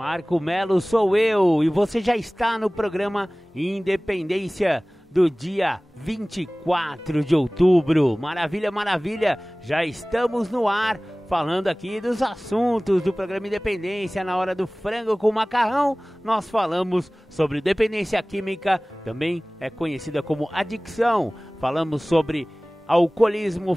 Marco Melo sou eu e você já está no programa Independência do dia 24 de outubro. Maravilha, maravilha! Já estamos no ar falando aqui dos assuntos do programa Independência na hora do frango com macarrão. Nós falamos sobre dependência química, também é conhecida como adicção. Falamos sobre alcoolismo,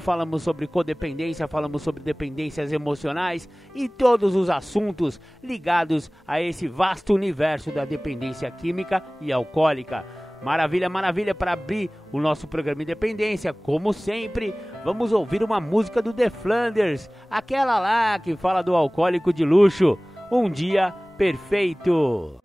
falamos sobre codependência, falamos sobre dependências emocionais e todos os assuntos ligados a esse vasto universo da dependência química e alcoólica. Maravilha, maravilha para abrir o nosso programa Independência. Como sempre, vamos ouvir uma música do The Flanders, aquela lá que fala do alcoólico de luxo. Um dia perfeito.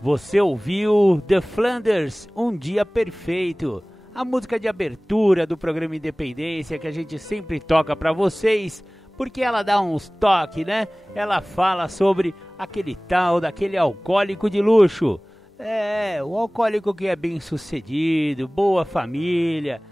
Você ouviu The Flanders, Um Dia Perfeito a música de abertura do programa Independência que a gente sempre toca para vocês, porque ela dá uns toques, né? Ela fala sobre aquele tal daquele alcoólico de luxo. É, o alcoólico que é bem sucedido, boa família,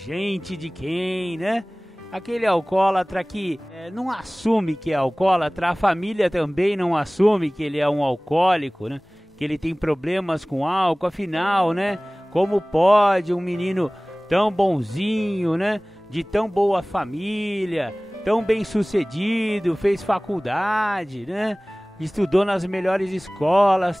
gente de quem, né? Aquele alcoólatra que é, não assume que é alcoólatra, a família também não assume que ele é um alcoólico, né? Que ele tem problemas com álcool, afinal, né? Como pode um menino tão bonzinho, né? De tão boa família, tão bem sucedido, fez faculdade, né? Estudou nas melhores escolas,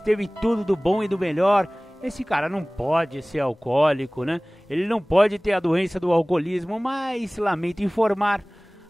teve tudo do bom e do melhor. Esse cara não pode ser alcoólico, né? Ele não pode ter a doença do alcoolismo, mas lamento informar,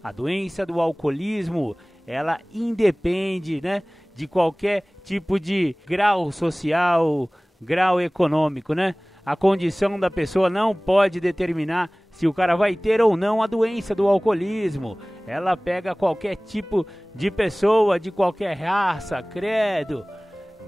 a doença do alcoolismo, ela independe, né, de qualquer tipo de grau social, grau econômico, né? A condição da pessoa não pode determinar se o cara vai ter ou não a doença do alcoolismo. Ela pega qualquer tipo de pessoa, de qualquer raça, credo,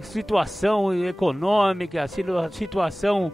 situação econômica, situação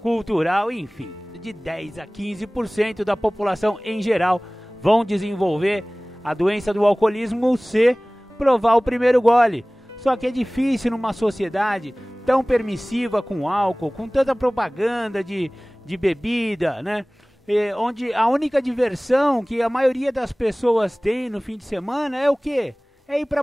cultural, enfim. De 10 a 15% da população em geral vão desenvolver a doença do alcoolismo se provar o primeiro gole. Só que é difícil numa sociedade tão permissiva com álcool, com tanta propaganda de, de bebida, né? E, onde a única diversão que a maioria das pessoas tem no fim de semana é o quê? É ir para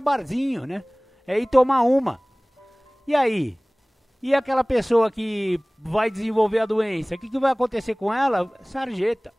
barzinho, né? É ir tomar uma. E aí? E aquela pessoa que vai desenvolver a doença, o que, que vai acontecer com ela? Sarjeta.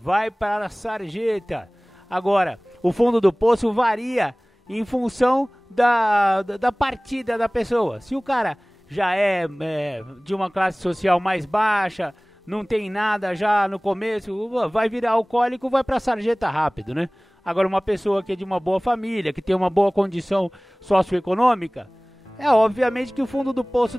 Vai para a sarjeta. Agora, o fundo do poço varia em função da, da partida da pessoa. Se o cara já é, é, de uma classe social mais baixa, não tem nada já no começo, vai virar alcoólico, vai para sarjeta rápido, né? Agora, uma pessoa que é de uma boa família, que tem uma boa condição socioeconômica, é obviamente que o fundo do poço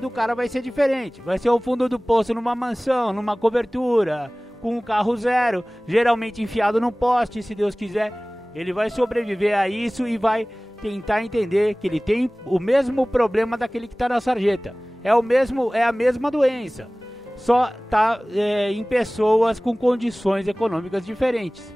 do cara vai ser diferente. Vai ser o fundo do poço numa mansão, numa cobertura, com um carro zero, geralmente enfiado num poste, se Deus quiser. Ele vai sobreviver a isso e vai tentar entender que ele tem o mesmo problema daquele que está na sarjeta. É o mesmo, é a mesma doença, só está é, em pessoas com condições econômicas diferentes.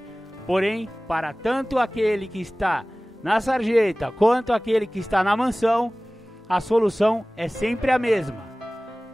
Porém, para tanto aquele que está na sarjeta quanto aquele que está na mansão, a solução é sempre a mesma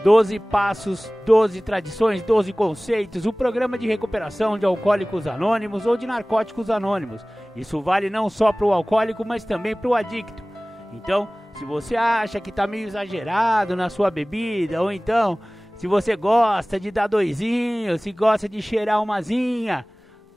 12 passos, 12 tradições, 12 conceitos, o programa de recuperação de alcoólicos anônimos ou de narcóticos anônimos. Isso vale não só para o alcoólico, mas também para o adicto. Então, se você acha que está meio exagerado na sua bebida, ou então, se você gosta de dar doisinho, se gosta de cheirar umazinha,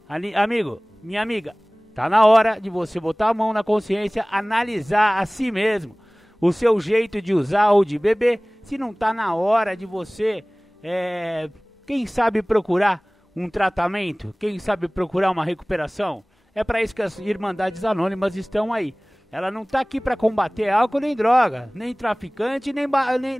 ali, amigo, minha amiga, tá na hora de você botar a mão na consciência, analisar a si mesmo o seu jeito de usar ou de beber se não está na hora de você, é, quem sabe procurar um tratamento, quem sabe procurar uma recuperação. É para isso que as Irmandades Anônimas estão aí. Ela não está aqui para combater álcool nem droga, nem traficante, nem, nem,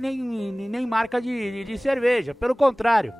nem, nem marca de, de cerveja. Pelo contrário,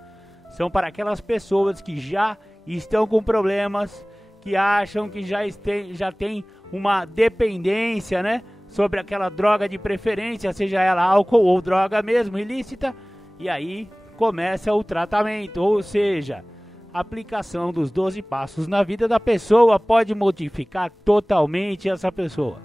são para aquelas pessoas que já estão com problemas, que acham que já, este, já tem uma dependência, né? sobre aquela droga de preferência, seja ela álcool ou droga mesmo ilícita, e aí começa o tratamento, ou seja, a aplicação dos 12 passos na vida da pessoa pode modificar totalmente essa pessoa.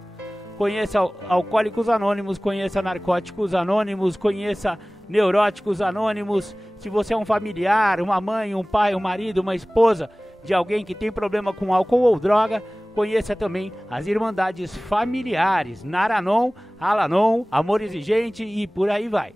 Conheça Alcoólicos Anônimos, conheça Narcóticos Anônimos, conheça Neuróticos Anônimos. Se você é um familiar, uma mãe, um pai, um marido, uma esposa de alguém que tem problema com álcool ou droga, conheça também as Irmandades Familiares, Naranon, Alanon, Amor Exigente e por aí vai.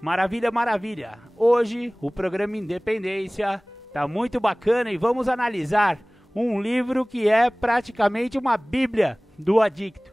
Maravilha, maravilha. Hoje o programa Independência tá muito bacana e vamos analisar um livro que é praticamente uma bíblia do adicto.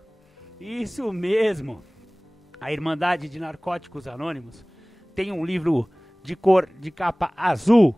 Isso mesmo. A Irmandade de Narcóticos Anônimos tem um livro de cor de capa azul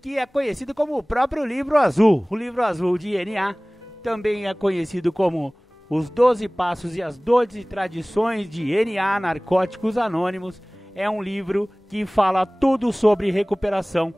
que é conhecido como o próprio livro azul. O livro azul de NA também é conhecido como Os Doze Passos e as Doze Tradições de NA Narcóticos Anônimos. É um livro que fala tudo sobre recuperação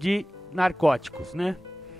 de narcóticos, né?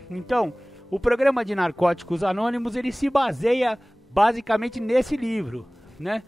Então, o programa de Narcóticos Anônimos ele se baseia basicamente nesse livro, né?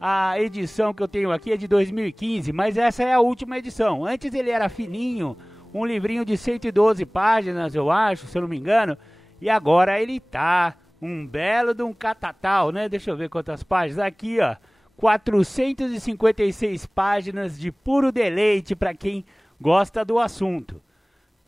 A edição que eu tenho aqui é de 2015, mas essa é a última edição. Antes ele era fininho, um livrinho de 112 páginas, eu acho, se eu não me engano, e agora ele tá um belo de um catatal, né? Deixa eu ver quantas páginas aqui, ó. 456 páginas de puro deleite para quem gosta do assunto.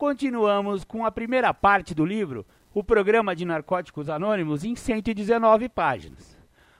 Continuamos com a primeira parte do livro, o programa de Narcóticos Anônimos em 119 páginas.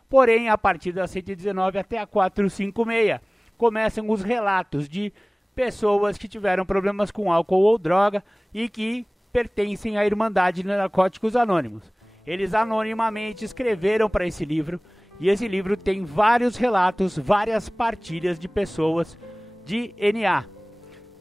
Porém, a partir da 119 até a 456, começam os relatos de pessoas que tiveram problemas com álcool ou droga e que pertencem à Irmandade de Narcóticos Anônimos. Eles anonimamente escreveram para esse livro e esse livro tem vários relatos, várias partilhas de pessoas de NA.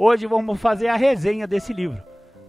Hoje vamos fazer a resenha desse livro.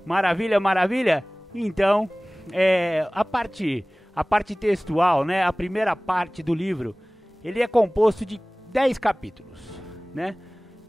Maravilha, maravilha? Então, é, a parte a parte textual, né, a primeira parte do livro, ele é composto de 10 capítulos, né?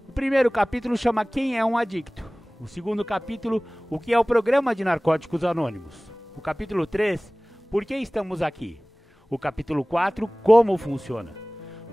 O primeiro capítulo chama Quem é um adicto. O segundo capítulo, o que é o programa de narcóticos anônimos. O capítulo 3, por que estamos aqui? O capítulo 4, como funciona.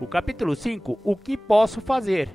O capítulo 5, o que posso fazer.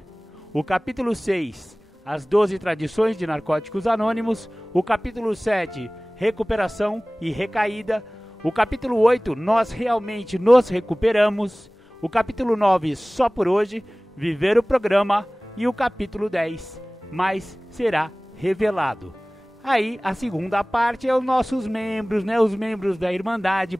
O capítulo 6, as 12 tradições de narcóticos anônimos. O capítulo 7, recuperação e recaída. O capítulo 8, nós realmente nos recuperamos. O capítulo 9, só por hoje, viver o programa. E o capítulo 10, mais será revelado. Aí a segunda parte é os nossos membros, né? Os membros da Irmandade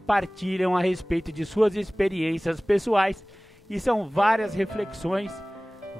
partilham a respeito de suas experiências pessoais e são várias reflexões,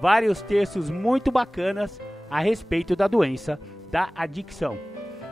vários textos muito bacanas a respeito da doença da adicção.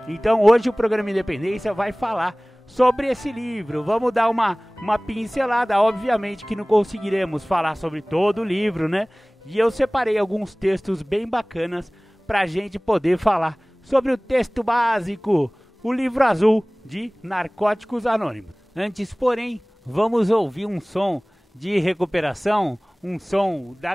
Então hoje o programa Independência vai falar sobre esse livro. Vamos dar uma, uma pincelada. Obviamente que não conseguiremos falar sobre todo o livro, né? E eu separei alguns textos bem bacanas para a gente poder falar sobre o texto básico, o livro azul de Narcóticos Anônimos. Antes, porém, vamos ouvir um som de recuperação, um som da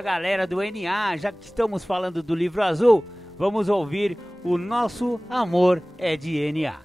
galera do NA, já que estamos falando do livro azul vamos ouvir O Nosso Amor é de NA.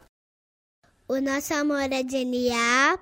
O nosso amor é de NA,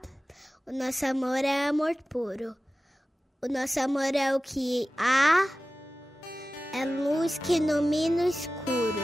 o nosso amor é amor puro. O nosso amor é o que há, é luz que ilumina o escuro.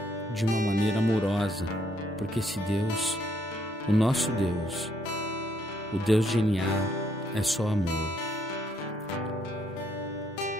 de uma maneira amorosa, porque esse Deus, o nosso Deus, o Deus de NA, é só amor.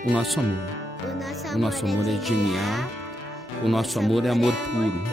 O nosso amor. O nosso amor é de NA, o nosso amor é amor puro.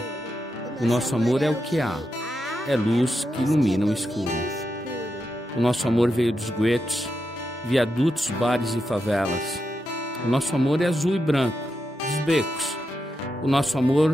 O nosso amor é o que há, é luz que ilumina o escuro. O O nosso amor veio dos guetos, viadutos, bares e favelas. O nosso amor é azul e branco, dos becos. O nosso amor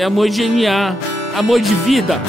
é amor de NA, amor de vida.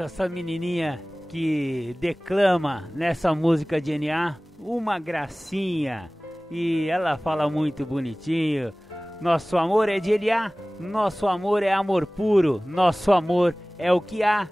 Acho essa menininha que declama nessa música de NA uma gracinha. E ela fala muito bonitinho. Nosso amor é de NA, nosso amor é amor puro, nosso amor é o que há,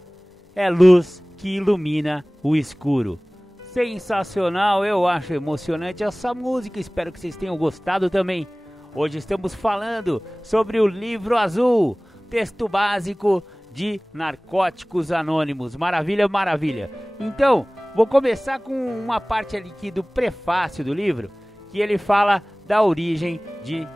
é luz que ilumina o escuro. Sensacional, eu acho emocionante essa música, espero que vocês tenham gostado também. Hoje estamos falando sobre o livro azul, texto básico de Narcóticos Anônimos. Maravilha, maravilha. Então, vou começar com uma parte ali aqui do prefácio do livro, que ele fala da origem de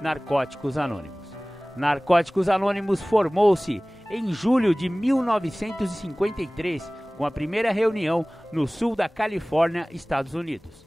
Narcóticos Anônimos. Narcóticos Anônimos formou-se em julho de 1953, com a primeira reunião no sul da Califórnia, Estados Unidos.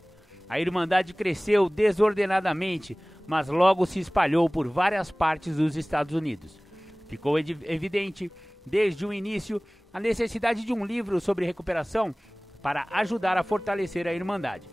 A Irmandade cresceu desordenadamente, mas logo se espalhou por várias partes dos Estados Unidos. Ficou evidente desde o início a necessidade de um livro sobre recuperação para ajudar a fortalecer a Irmandade.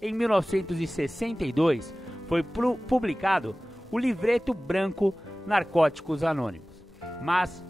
Em 1962 foi publicado o livreto branco Narcóticos Anônimos. Mas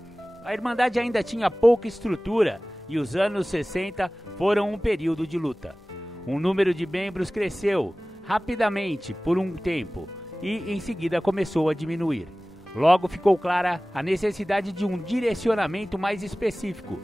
a Irmandade ainda tinha pouca estrutura e os anos 60 foram um período de luta. O número de membros cresceu rapidamente por um tempo e em seguida começou a diminuir. Logo ficou clara a necessidade de um direcionamento mais específico.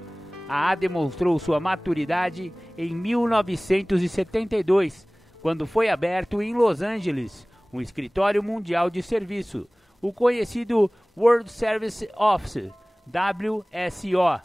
A A demonstrou sua maturidade em 1972, quando foi aberto em Los Angeles um escritório mundial de serviço, o conhecido World Service Office, WSO,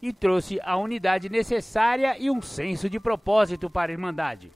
e trouxe a unidade necessária e um senso de propósito para a Irmandade.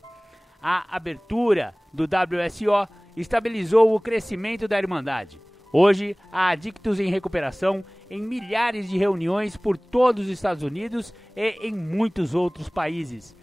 A abertura do WSO estabilizou o crescimento da Irmandade. Hoje, há adictos em recuperação em milhares de reuniões por todos os Estados Unidos e em muitos outros países.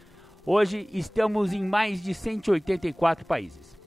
Hoje, estamos em mais de 184 países.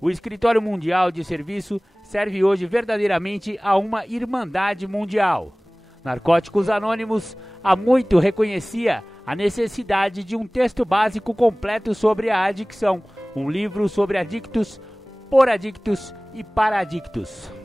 O Escritório Mundial de Serviço serve hoje verdadeiramente a uma irmandade mundial. Narcóticos Anônimos há muito reconhecia a necessidade de um texto básico completo sobre a adicção, um livro sobre adictos, por adictos e para adictos.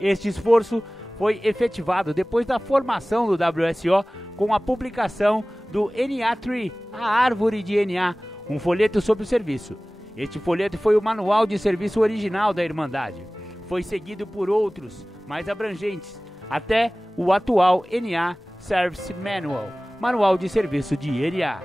Este esforço foi efetivado depois da formação do WSO com a publicação do NA3, a árvore de NA, um folheto sobre o serviço. Este folheto foi o manual de serviço original da Irmandade. Foi seguido por outros, mais abrangentes, até o atual NA Service Manual, manual de serviço de NA.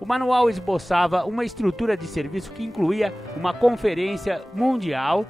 O manual esboçava uma estrutura de serviço que incluía uma conferência mundial,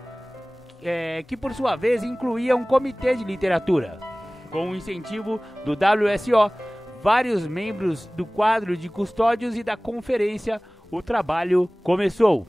é, que por sua vez incluía um comitê de literatura. Com o incentivo do WSO, vários membros do quadro de custódios e da conferência, o trabalho começou.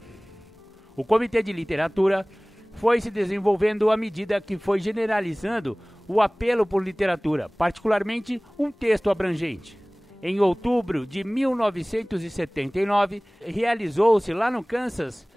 O comitê de literatura foi se desenvolvendo à medida que foi generalizando o apelo por literatura, particularmente um texto abrangente. Em outubro de 1979, realizou-se lá no Kansas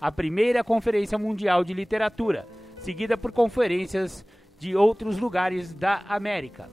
a primeira Conferência Mundial de Literatura, seguida por conferências de outros lugares da América.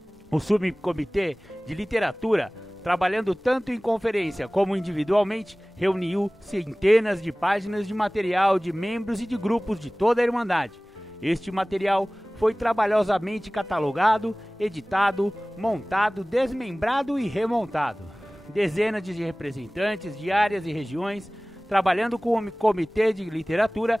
O subcomitê de literatura, trabalhando tanto em conferência como individualmente, reuniu centenas de páginas de material de membros e de grupos de toda a Irmandade. Este material foi trabalhosamente catalogado, editado, montado, desmembrado e remontado. Dezenas de representantes de áreas e regiões, trabalhando com o Comitê de Literatura,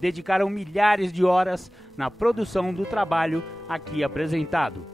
dedicaram milhares de horas na produção do trabalho aqui apresentado.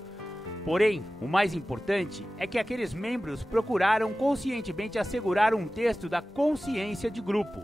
Porém, o mais importante é que aqueles membros procuraram conscientemente assegurar um texto da consciência de grupo,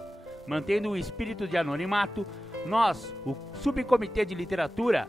mantendo o espírito de anonimato. Nós, o Subcomitê de Literatura,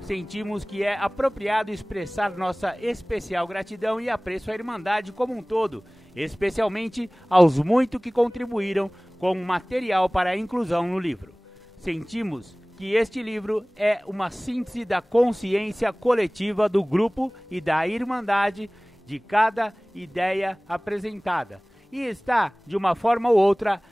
sentimos que é apropriado expressar nossa especial gratidão e apreço à Irmandade como um todo, especialmente aos muito que contribuíram com material para a inclusão no livro. Sentimos que este livro é uma síntese da consciência coletiva do grupo e da irmandade de cada ideia apresentada e está, de uma forma ou outra,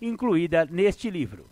incluída neste livro.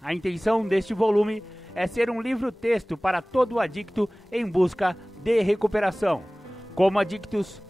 A intenção deste volume é ser um livro-texto para todo adicto em busca de recuperação. Como adictos,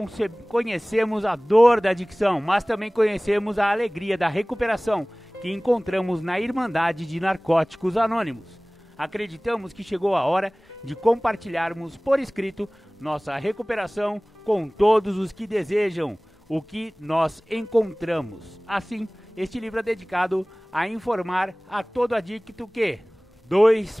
conhecemos a dor da adicção, mas também conhecemos a alegria da recuperação que encontramos na Irmandade de Narcóticos Anônimos acreditamos que chegou a hora de compartilharmos por escrito nossa recuperação com todos os que desejam o que nós encontramos. Assim, este livro é dedicado a informar a todo adicto que dois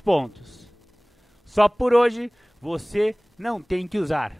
pontos. Só por hoje você não tem que usar,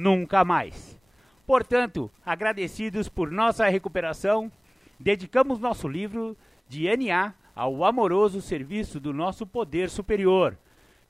nunca mais. Portanto, agradecidos por nossa recuperação, dedicamos nosso livro de NA ao amoroso serviço do nosso poder superior,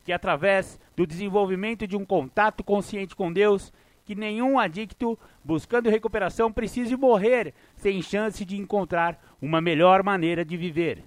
que através do desenvolvimento de um contato consciente com Deus, que nenhum adicto buscando recuperação precise morrer sem chance de encontrar uma melhor maneira de viver.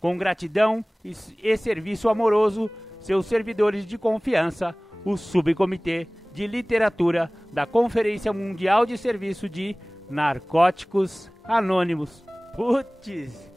Com gratidão e serviço amoroso, seus servidores de confiança, o Subcomitê de Literatura da Conferência Mundial de Serviço de Narcóticos Anônimos. Putz!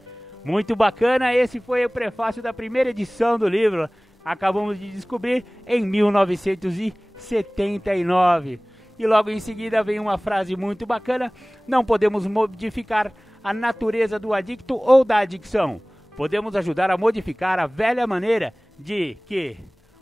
Muito bacana, esse foi o prefácio da primeira edição do livro. Acabamos de descobrir em 1979. E logo em seguida vem uma frase muito bacana: Não podemos modificar a natureza do adicto ou da adicção. Podemos ajudar a modificar a velha maneira de que,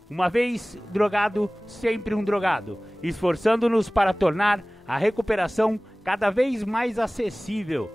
uma vez drogado, sempre um drogado, esforçando-nos para tornar a recuperação cada vez mais acessível.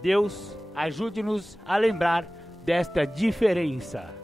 Deus ajude-nos a lembrar desta diferença.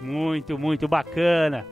Muito, muito bacana.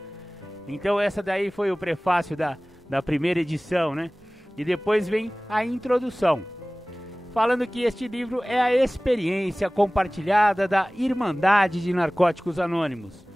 Então essa daí foi o prefácio da, da primeira edição, né? E depois vem a introdução, falando que este livro é a experiência compartilhada da Irmandade de Narcóticos Anônimos.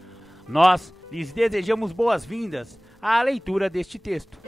Nós lhes desejamos boas-vindas à leitura deste texto,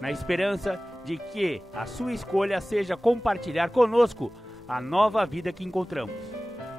na esperança de que a sua escolha seja compartilhar conosco a nova vida que encontramos.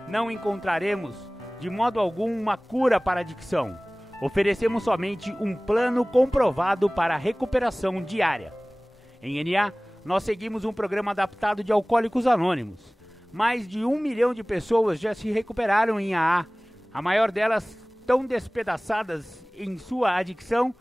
Não encontraremos, de modo algum, uma cura para a adicção. Oferecemos somente um plano comprovado para a recuperação diária. Em NA, nós seguimos um programa adaptado de alcoólicos anônimos. Mais de um milhão de pessoas já se recuperaram em AA, a maior delas tão despedaçadas em sua adicção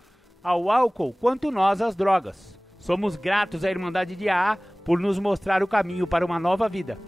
ao álcool quanto nós às drogas. Somos gratos à Irmandade de AA por nos mostrar o caminho para uma nova vida.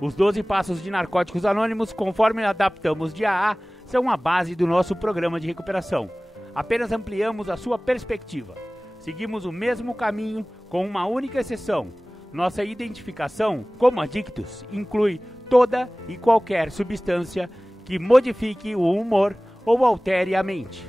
Os 12 passos de Narcóticos Anônimos, conforme adaptamos de AA, são a base do nosso programa de recuperação. Apenas ampliamos a sua perspectiva. Seguimos o mesmo caminho com uma única exceção. Nossa identificação como adictos inclui toda e qualquer substância que modifique o humor ou altere a mente.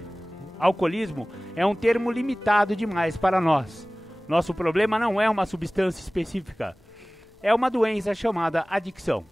Alcoolismo é um termo limitado demais para nós. Nosso problema não é uma substância específica, é uma doença chamada adicção.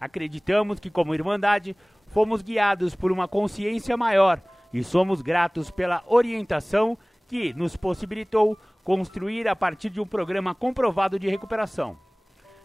Acreditamos que, como Irmandade, fomos guiados por uma consciência maior e somos gratos pela orientação que nos possibilitou construir a partir de um programa comprovado de recuperação.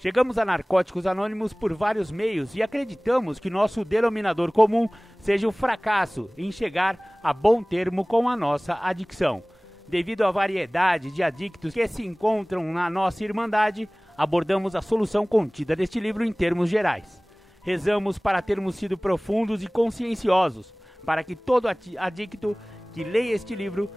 Chegamos a Narcóticos Anônimos por vários meios e acreditamos que nosso denominador comum seja o fracasso em chegar a bom termo com a nossa adicção. Devido à variedade de adictos que se encontram na nossa Irmandade, abordamos a solução contida neste livro em termos gerais. Rezamos para termos sido profundos e conscienciosos, para que todo adicto que leia este livro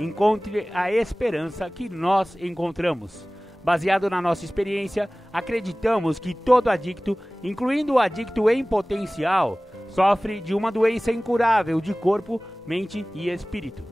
encontre a esperança que nós encontramos. Baseado na nossa experiência, acreditamos que todo adicto, incluindo o adicto em potencial, sofre de uma doença incurável de corpo, mente e espírito.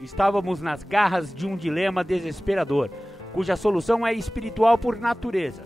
Estávamos nas garras de um dilema desesperador, cuja solução é espiritual por natureza.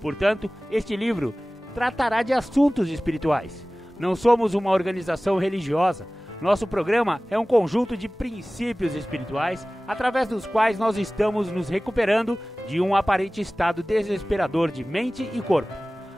Portanto, este livro tratará de assuntos espirituais. Não somos uma organização religiosa, nosso programa é um conjunto de princípios espirituais através dos quais nós estamos nos recuperando de um aparente estado desesperador de mente e corpo.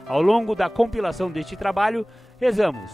Ao longo da compilação deste trabalho, rezamos: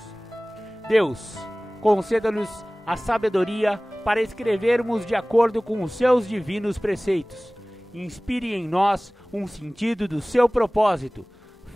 Deus, conceda-nos a sabedoria para escrevermos de acordo com os seus divinos preceitos. Inspire em nós um sentido do seu propósito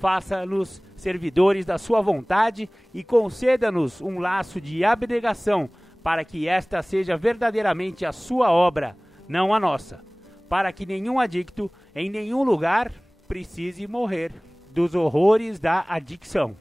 faça-nos servidores da sua vontade e conceda-nos um laço de abnegação, para que esta seja verdadeiramente a sua obra, não a nossa, para que nenhum adicto em nenhum lugar precise morrer dos horrores da adicção.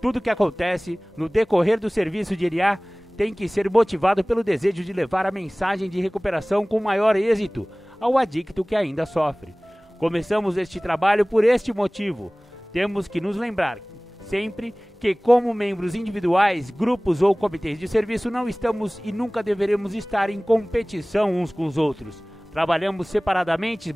Tudo que acontece no decorrer do serviço de Eriá tem que ser motivado pelo desejo de levar a mensagem de recuperação com maior êxito ao adicto que ainda sofre. Começamos este trabalho por este motivo temos que nos lembrar sempre que, como membros individuais, grupos ou comitês de serviço, não estamos e nunca deveremos estar em competição uns com os outros. Trabalhamos separadamente,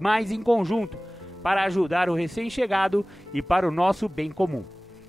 mas em conjunto, para ajudar o recém-chegado e para o nosso bem comum.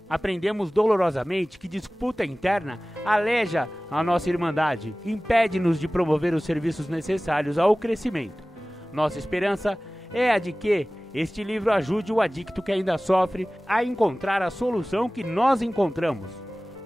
Aprendemos dolorosamente que disputa interna aleja a nossa irmandade, impede-nos de promover os serviços necessários ao crescimento. Nossa esperança é a de que, este livro ajude o adicto que ainda sofre a encontrar a solução que nós encontramos.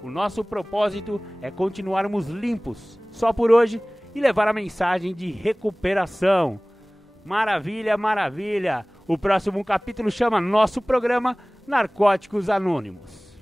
O nosso propósito é continuarmos limpos, só por hoje, e levar a mensagem de recuperação. Maravilha, maravilha! O próximo capítulo chama nosso programa Narcóticos Anônimos.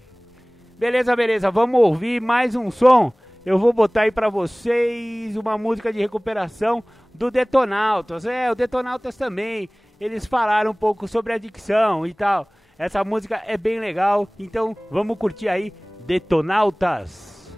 Beleza, beleza, vamos ouvir mais um som. Eu vou botar aí para vocês uma música de recuperação do Detonautas. É, o Detonautas também eles falaram um pouco sobre adicção e tal. Essa música é bem legal, então vamos curtir aí Detonautas.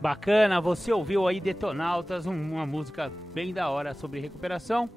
Bacana, você ouviu aí Detonautas, uma música bem da hora sobre recuperação.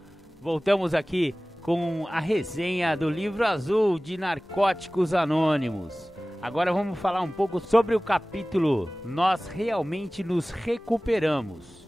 Voltamos aqui com a resenha do livro azul de Narcóticos Anônimos. Agora vamos falar um pouco sobre o capítulo Nós Realmente Nos Recuperamos.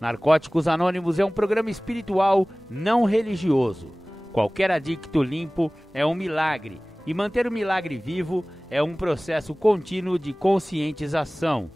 Narcóticos Anônimos é um programa espiritual não religioso. Qualquer adicto limpo é um milagre, e manter o milagre vivo é um processo contínuo de conscientização,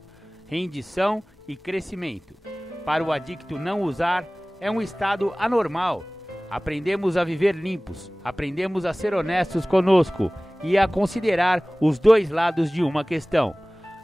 rendição e crescimento. Para o adicto não usar, é um estado anormal. Aprendemos a viver limpos, aprendemos a ser honestos conosco e a considerar os dois lados de uma questão.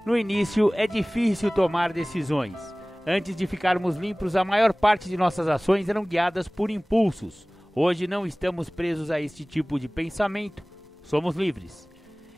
No início é difícil tomar decisões Antes de ficarmos limpos, a maior parte de nossas ações eram guiadas por impulsos. Hoje não estamos presos a este tipo de pensamento, somos livres.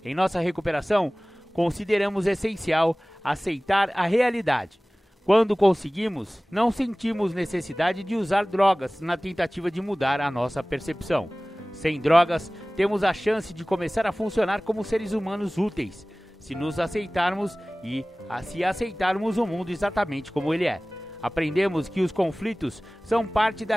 Em nossa recuperação, consideramos essencial aceitar a realidade. Quando conseguimos, não sentimos necessidade de usar drogas na tentativa de mudar a nossa percepção. Sem drogas, temos a chance de começar a funcionar como seres humanos úteis, se nos aceitarmos e a se aceitarmos o mundo exatamente como ele é. Aprendemos que os conflitos são parte da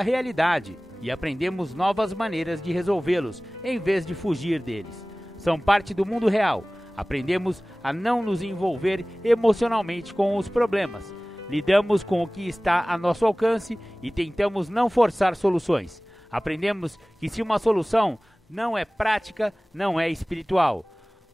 realidade e aprendemos novas maneiras de resolvê-los em vez de fugir deles. São parte do mundo real. Aprendemos a não nos envolver emocionalmente com os problemas. Lidamos com o que está a nosso alcance e tentamos não forçar soluções. Aprendemos que se uma solução não é prática, não é espiritual.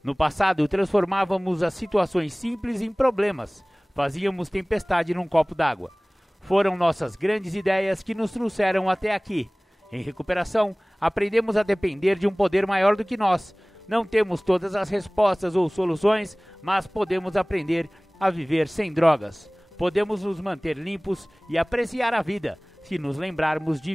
No passado, transformávamos as situações simples em problemas. Fazíamos tempestade num copo d'água. Foram nossas grandes ideias que nos trouxeram até aqui. Em recuperação, aprendemos a depender de um poder maior do que nós. Não temos todas as respostas ou soluções, mas podemos aprender a viver sem drogas. Podemos nos manter limpos e apreciar a vida se nos lembrarmos de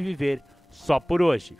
viver só por hoje.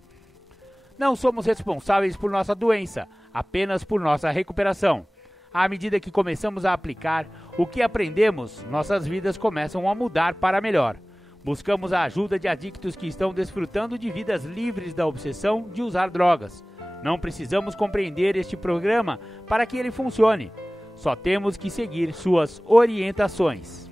Não somos responsáveis por nossa doença, apenas por nossa recuperação. À medida que começamos a aplicar o que aprendemos, nossas vidas começam a mudar para melhor. Buscamos a ajuda de adictos que estão desfrutando de vidas livres da obsessão de usar drogas. Não precisamos compreender este programa para que ele funcione. Só temos que seguir suas orientações.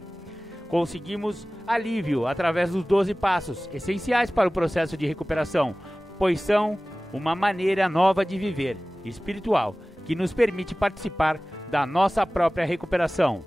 Conseguimos alívio através dos 12 passos, essenciais para o processo de recuperação, pois são uma maneira nova de viver, espiritual, que nos permite participar da nossa própria recuperação.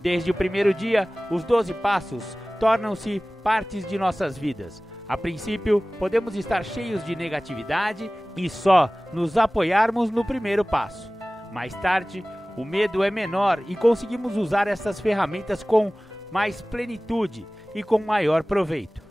Desde o primeiro dia, os 12 passos tornam-se partes de nossas vidas. A princípio, podemos estar cheios de negatividade e só nos apoiarmos no primeiro passo. Mais tarde, o medo é menor e conseguimos usar essas ferramentas com mais plenitude e com maior proveito.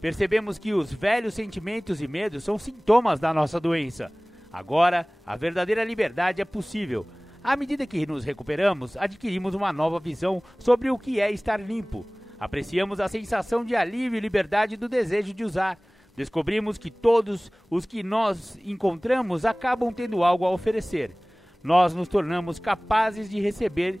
Percebemos que os velhos sentimentos e medos são sintomas da nossa doença. Agora, a verdadeira liberdade é possível. À medida que nos recuperamos, adquirimos uma nova visão sobre o que é estar limpo. Apreciamos a sensação de alívio e liberdade do desejo de usar. Descobrimos que todos os que nós encontramos acabam tendo algo a oferecer. Nós nos tornamos capazes de receber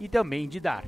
e também de dar.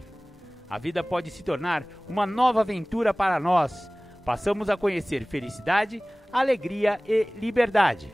A vida pode se tornar uma nova aventura para nós Passamos a conhecer felicidade, alegria e liberdade.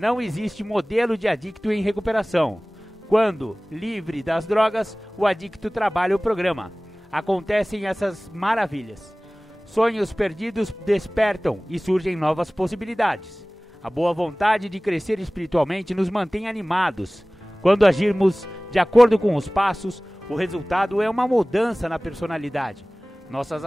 Não existe modelo de adicto em recuperação. Quando, livre das drogas, o adicto trabalha o programa. Acontecem essas maravilhas. Sonhos perdidos despertam e surgem novas possibilidades. A boa vontade de crescer espiritualmente nos mantém animados. Quando agirmos de acordo com os passos, o resultado é uma mudança na personalidade. Nossas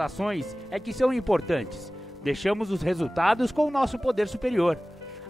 ações é que são importantes. Deixamos os resultados com o nosso poder superior.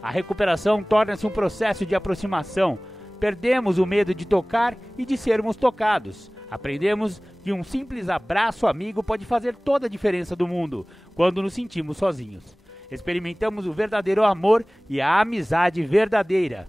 A recuperação torna-se um processo de aproximação. Perdemos o medo de tocar e de sermos tocados. Aprendemos que um simples abraço amigo pode fazer toda a diferença do mundo quando nos sentimos sozinhos. Experimentamos o verdadeiro amor e a amizade verdadeira.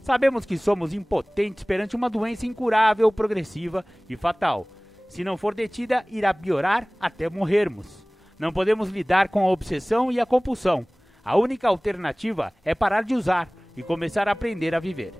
Sabemos que somos impotentes perante uma doença incurável, progressiva e fatal. Se não for detida, irá piorar até morrermos. Não podemos lidar com a obsessão e a compulsão. A única alternativa é parar de usar e começar a aprender a viver.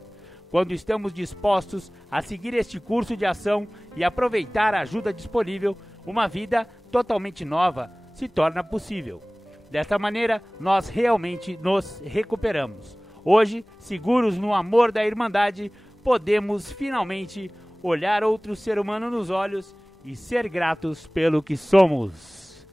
Quando estamos dispostos a seguir este curso de ação e aproveitar a ajuda disponível, uma vida totalmente nova se torna possível. Desta maneira, nós realmente nos recuperamos. Hoje, seguros no amor da Irmandade, podemos finalmente olhar outro ser humano nos olhos e ser gratos pelo que somos.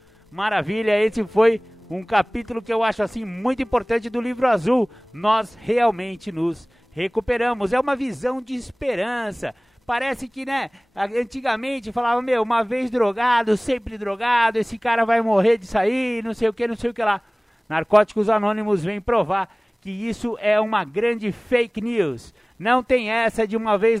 Maravilha, esse foi um capítulo que eu acho assim muito importante do livro azul. Nós realmente nos recuperamos. É uma visão de esperança. Parece que, né, antigamente falava, meu, uma vez drogado, sempre drogado, esse cara vai morrer de sair, não sei o que, não sei o que lá. Narcóticos Anônimos vem provar que isso é uma grande fake news. Não tem essa de uma vez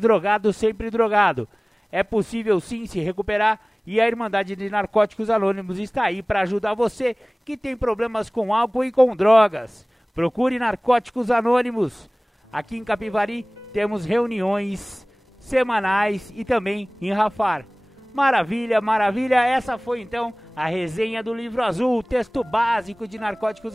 drogado, sempre drogado. É possível sim se recuperar e a Irmandade de Narcóticos Anônimos está aí para ajudar você que tem problemas com álcool e com drogas. Procure Narcóticos Anônimos. Aqui em Capivari temos reuniões semanais e também em Rafar. Maravilha, maravilha. Essa foi então a resenha do livro azul, o texto básico de Narcóticos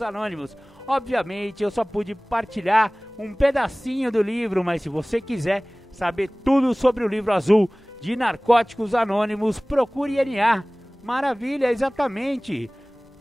Anônimos. Obviamente, eu só pude partilhar um pedacinho do livro, mas se você quiser saber tudo sobre o livro azul, de Narcóticos Anônimos, procure NA. Maravilha, exatamente.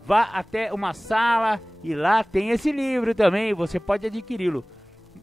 Vá até uma sala e lá tem esse livro também, você pode adquiri-lo.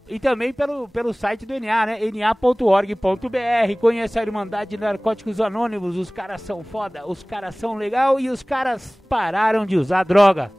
e também pelo, pelo site do NA, né? na.org.br. Conheça a Irmandade de Narcóticos Anônimos. Os caras são foda, os caras são legal e os caras pararam de usar droga.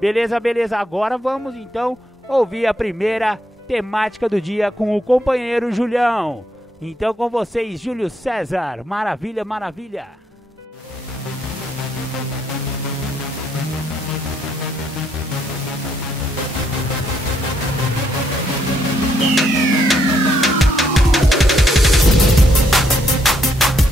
Beleza, beleza. Agora vamos então ouvir a primeira temática do dia com o companheiro Julião. Então com vocês, Júlio César. Maravilha, maravilha.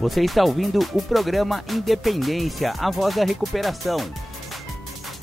Você está ouvindo o programa Independência, a voz da recuperação.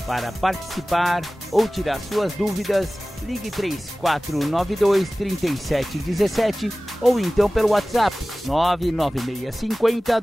Para participar ou tirar suas dúvidas, ligue 3492 3717 ou então pelo WhatsApp 99650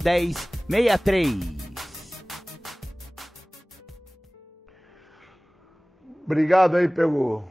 1063. Obrigado aí pelo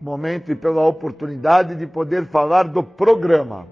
momento e pela oportunidade de poder falar do programa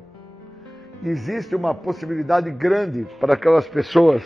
existe uma possibilidade grande para aquelas pessoas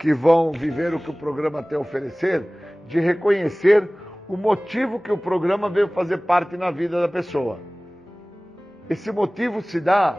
que vão viver o que o programa tem a oferecer, de reconhecer o motivo que o programa veio fazer parte na vida da pessoa. Esse motivo se dá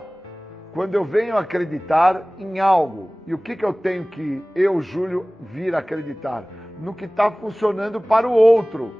quando eu venho acreditar em algo. E o que, que eu tenho que, eu, Júlio, vir acreditar? No que está funcionando para o outro.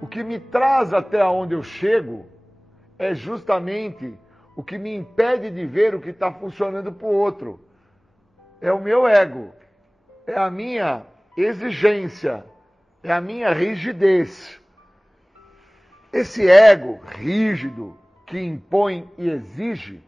O que me traz até onde eu chego é justamente o que me impede de ver o que está funcionando para o outro é o meu ego, é a minha exigência, é a minha rigidez. Esse ego rígido que impõe e exige,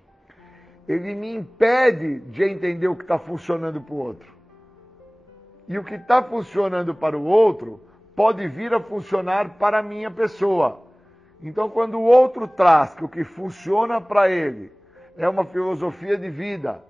ele me impede de entender o que está funcionando para o outro. E o que está funcionando para o outro pode vir a funcionar para a minha pessoa. Então, quando o outro traz que o que funciona para ele é uma filosofia de vida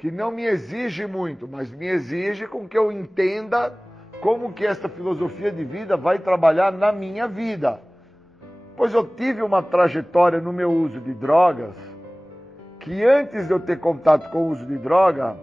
que não me exige muito, mas me exige com que eu entenda como que esta filosofia de vida vai trabalhar na minha vida. Pois eu tive uma trajetória no meu uso de drogas que antes de eu ter contato com o uso de droga,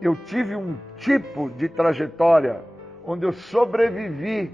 eu tive um tipo de trajetória onde eu sobrevivi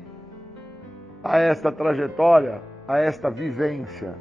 a esta trajetória a esta vivência.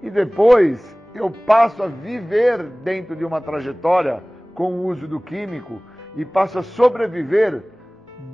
E depois eu passo a viver dentro de uma trajetória com o uso do químico e passo a sobreviver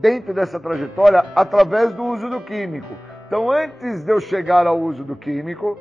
dentro dessa trajetória através do uso do químico. Então, antes de eu chegar ao uso do químico,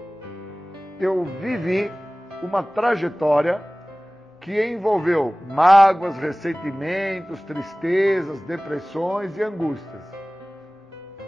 eu vivi uma trajetória que envolveu mágoas, ressentimentos, tristezas, depressões e angústias.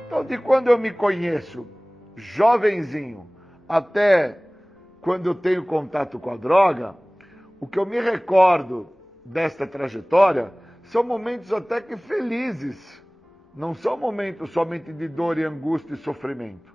Então, de quando eu me conheço jovenzinho até quando eu tenho contato com a droga, o que eu me recordo desta trajetória são momentos até que felizes. Não são momentos somente de dor e angústia e sofrimento.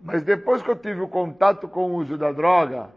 Mas depois que eu tive o contato com o uso da droga,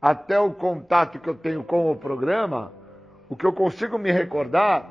até o contato que eu tenho com o programa, o que eu consigo me recordar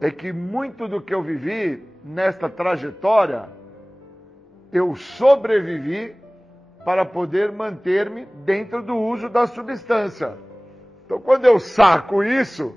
é que muito do que eu vivi nesta trajetória eu sobrevivi para poder manter-me dentro do uso da substância. Então, quando eu saco isso,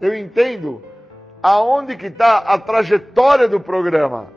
eu entendo aonde que está a trajetória do programa.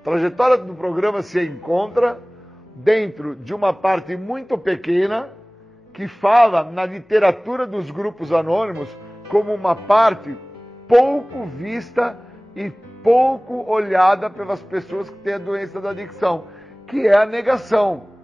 A trajetória do programa se encontra dentro de uma parte muito pequena que fala na literatura dos grupos anônimos como uma parte pouco vista e pouco olhada pelas pessoas que têm a doença da adicção, que é a negação.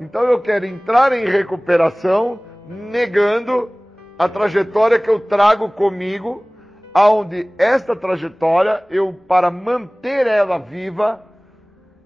Então eu quero entrar em recuperação negando a trajetória que eu trago comigo, aonde esta trajetória eu para manter ela viva,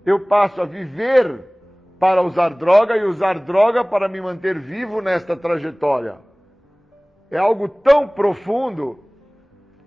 eu passo a viver para usar droga e usar droga para me manter vivo nesta trajetória. É algo tão profundo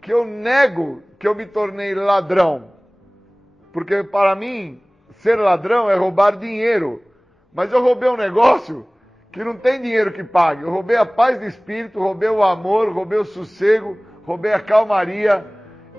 que eu nego que eu me tornei ladrão. Porque para mim, ser ladrão é roubar dinheiro. Mas eu roubei um negócio que não tem dinheiro que pague. Eu roubei a paz de espírito, roubei o amor, roubei o sossego, roubei a calmaria.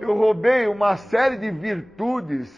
Eu roubei uma série de virtudes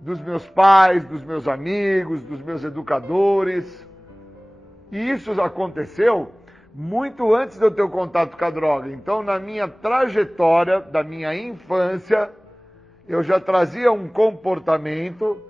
dos meus pais, dos meus amigos, dos meus educadores. E isso aconteceu muito antes de eu ter o contato com a droga. Então, na minha trajetória da minha infância, eu já trazia um comportamento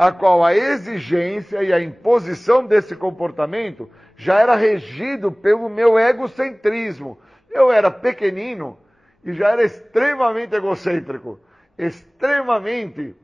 a qual a exigência e a imposição desse comportamento já era regido pelo meu egocentrismo. Eu era pequenino e já era extremamente egocêntrico, extremamente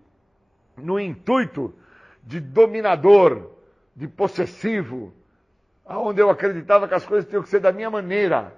no intuito de dominador, de possessivo, aonde eu acreditava que as coisas tinham que ser da minha maneira.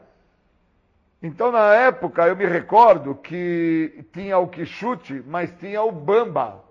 Então, na época, eu me recordo que tinha o Quixute, mas tinha o Bamba.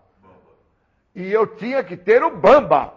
E eu tinha que ter o Bamba.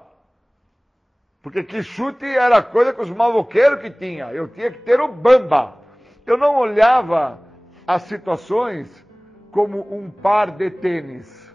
Porque Quixute era coisa que os maloqueiros que tinha. Eu tinha que ter o Bamba. Eu não olhava as situações como um par de tênis.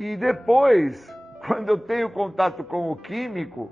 E depois, quando eu tenho contato com o químico,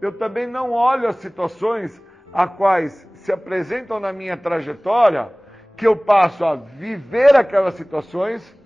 eu também não olho as situações a quais se apresentam na minha trajetória, que eu passo a viver aquelas situações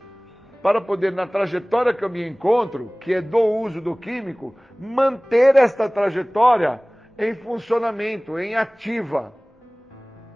para poder, na trajetória que eu me encontro, que é do uso do químico, manter esta trajetória em funcionamento, em ativa.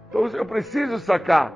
Então eu preciso sacar.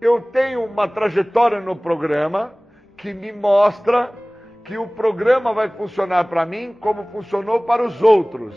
Eu tenho uma trajetória no programa que me mostra que o programa vai funcionar para mim como funcionou para os outros.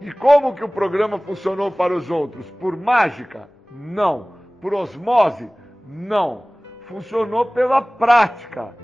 E como que o programa funcionou para os outros? Por mágica? Não. Por osmose? Não. Funcionou pela prática.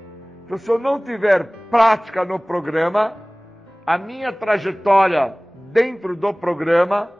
Então, se eu não tiver prática no programa, a minha trajetória dentro do programa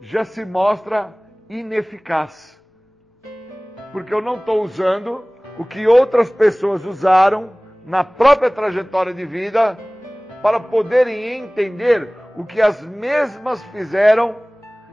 já se mostra ineficaz. Porque eu não estou usando o que outras pessoas usaram na própria trajetória de vida para poderem entender o que as mesmas fizeram,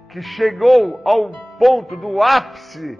que chegou ao ponto do ápice,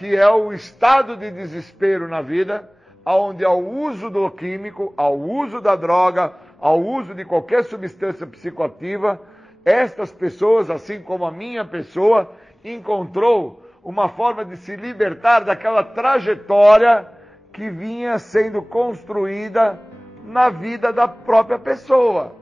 que é o estado de desespero na vida, onde ao uso do químico, ao uso da droga, ao uso de qualquer substância psicoativa, estas pessoas, assim como a minha pessoa, encontrou uma forma de se libertar daquela trajetória que vinha sendo construída na vida da própria pessoa.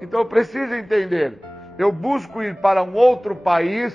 Então eu preciso entender. Eu busco ir para um outro país,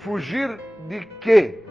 fugir de quê?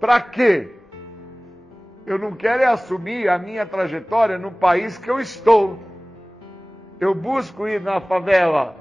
Para quê? Eu não quero é assumir a minha trajetória no país que eu estou. Eu busco ir na favela,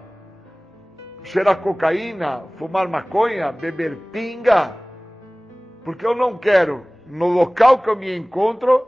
cheirar cocaína, fumar maconha, beber pinga, porque eu não quero no local que eu me encontro,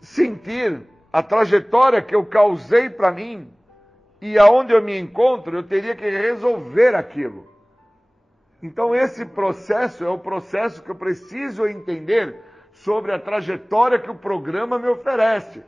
sentir a trajetória que eu causei para mim e aonde eu me encontro, eu teria que resolver aquilo. Então, esse processo é o processo que eu preciso entender sobre a trajetória que o programa me oferece.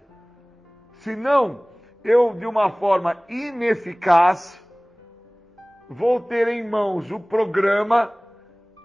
Senão, eu, de uma forma ineficaz, vou ter em mãos o programa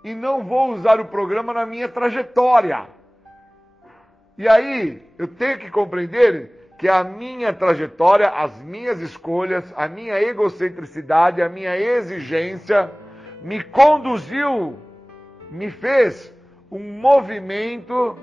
e não vou usar o programa na minha trajetória. E aí, eu tenho que compreender que a minha trajetória, as minhas escolhas, a minha egocentricidade, a minha exigência me conduziu, me fez um movimento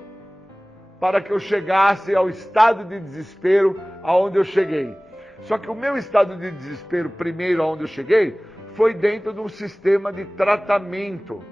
para que eu chegasse ao estado de desespero aonde eu cheguei. Só que o meu estado de desespero primeiro aonde eu cheguei foi dentro de um sistema de tratamento.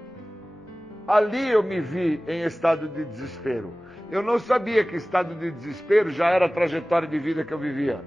Ali eu me vi em estado de desespero. Eu não sabia que estado de desespero já era a trajetória de vida que eu vivia,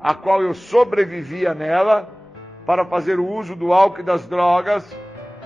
a qual eu sobrevivia nela para fazer o uso do álcool e das drogas,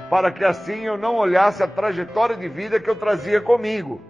para que assim eu não olhasse a trajetória de vida que eu trazia comigo.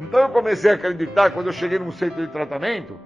Então eu comecei a acreditar, quando eu cheguei num centro de tratamento,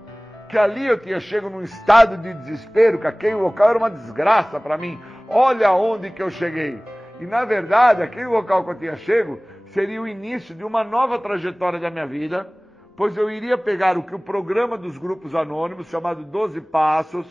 que ali eu tinha chegado num estado de desespero, que aquele local era uma desgraça para mim. Olha onde que eu cheguei. E na verdade, aquele local que eu tinha chego seria o início de uma nova trajetória da minha vida, pois eu iria pegar o que o programa dos grupos anônimos, chamado 12 Passos,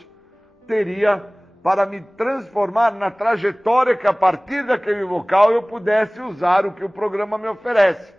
teria para me transformar na trajetória que a partir daquele local eu pudesse usar o que o programa me oferece.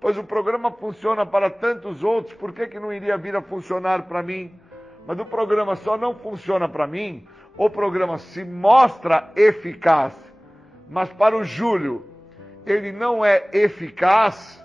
Pois o programa funciona para tantos outros, por que, que não iria vir a funcionar para mim? Mas o programa só não funciona para mim, o programa se mostra eficaz mas para o Júlio, ele não é eficaz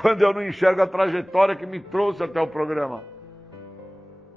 quando eu não enxergo a trajetória que me trouxe até o programa.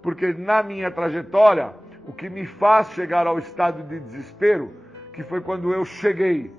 Porque na minha trajetória o que me faz chegar ao estado de desespero, que foi quando eu cheguei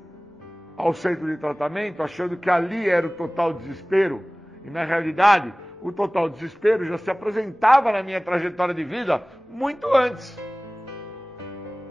ao centro de tratamento, achando que ali era o total desespero, e na realidade, o total desespero já se apresentava na minha trajetória de vida muito antes.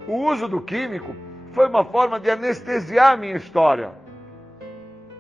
O uso do químico foi uma forma de anestesiar a minha história.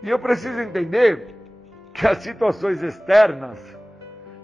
E eu preciso entender que as situações externas,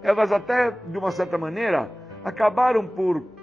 elas até de uma certa maneira acabaram por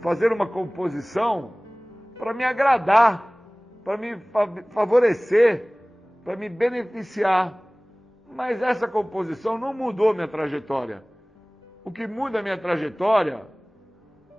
fazer uma composição para me agradar, para me favorecer, para me beneficiar. Mas essa composição não mudou minha trajetória. O que muda a minha trajetória,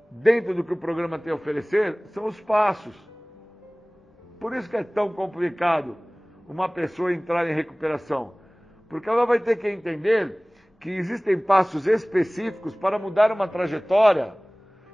dentro do que o programa tem a oferecer, são os passos. Por isso que é tão complicado uma pessoa entrar em recuperação. Porque ela vai ter que entender que existem passos específicos para mudar uma trajetória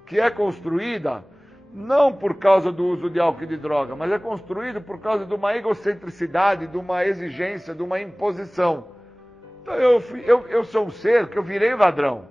que é construída não por causa do uso de álcool e de droga, mas é construído por causa de uma egocentricidade, de uma exigência, de uma imposição. Então eu, fui, eu, eu sou um ser que eu virei ladrão.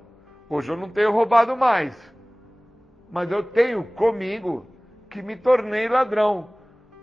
Hoje eu não tenho roubado mais. Mas eu tenho comigo que me tornei ladrão.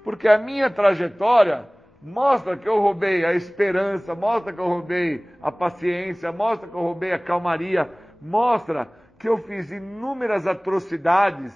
Porque a minha trajetória mostra que eu roubei a esperança, mostra que eu roubei a paciência, mostra que eu roubei a calmaria, mostra que eu fiz inúmeras atrocidades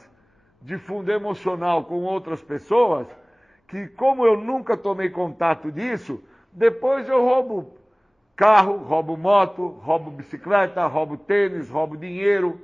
de fundo emocional com outras pessoas, que como eu nunca tomei contato disso, depois eu roubo carro, roubo moto, roubo bicicleta, roubo tênis, roubo dinheiro.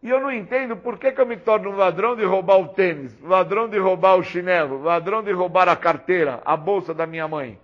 E eu não entendo por que, que eu me torno um ladrão de roubar o tênis, ladrão de roubar o chinelo, ladrão de roubar a carteira, a bolsa da minha mãe.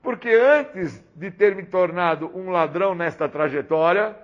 Porque antes de ter me tornado um ladrão nesta trajetória,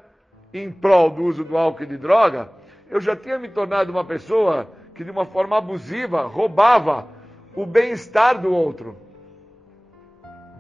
em prol do uso do álcool e de droga, eu já tinha me tornado uma pessoa que, de uma forma abusiva, roubava o bem-estar do outro.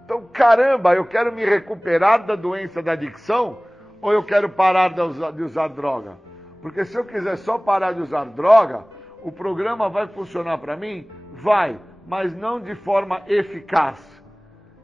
Então, caramba, eu quero me recuperar da doença da adicção ou eu quero parar de usar, de usar droga? Porque se eu quiser só parar de usar droga, o programa vai funcionar para mim? Vai, mas não de forma eficaz.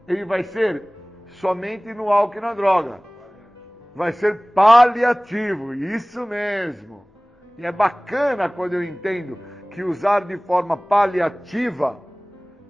Ele vai ser somente no álcool e na droga. Vai ser paliativo, isso mesmo. E é bacana quando eu entendo que usar de forma paliativa,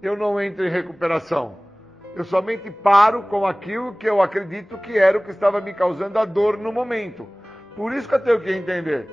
eu não entro em recuperação. Eu somente paro com aquilo que eu acredito que era o que estava me causando a dor no momento. Por isso que eu tenho que entender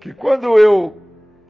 que quando eu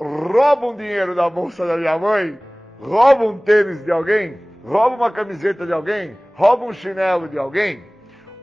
roubo um dinheiro da bolsa da minha mãe, roubo um tênis de alguém, roubo uma camiseta de alguém, roubo um chinelo de alguém,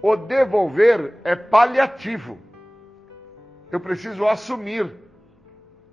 o devolver é paliativo. Eu preciso assumir.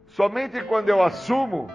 Somente quando eu assumo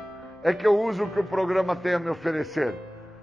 é que eu uso o que o programa tem a me oferecer.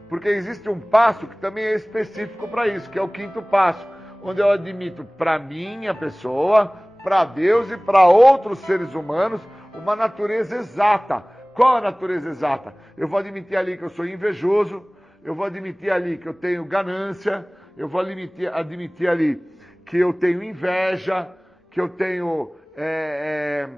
Porque existe um passo que também é específico para isso, que é o quinto passo, onde eu admito para minha pessoa, para Deus e para outros seres humanos uma natureza exata. Qual a natureza exata? Eu vou admitir ali que eu sou invejoso, eu vou admitir ali que eu tenho ganância, eu vou admitir, admitir ali que eu tenho inveja, que eu tenho é, é,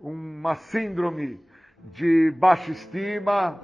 uma síndrome de baixa estima,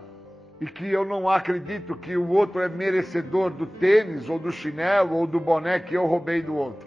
e que eu não acredito que o outro é merecedor do tênis ou do chinelo ou do boné que eu roubei do outro.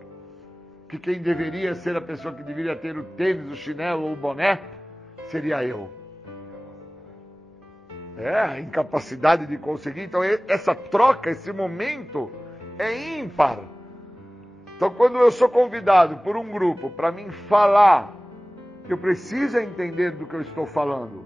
Que quem deveria ser a pessoa que deveria ter o tênis, o chinelo ou o boné seria eu. É, a incapacidade de conseguir. Então, essa troca, esse momento é ímpar. Então, quando eu sou convidado por um grupo para mim falar, eu preciso entender do que eu estou falando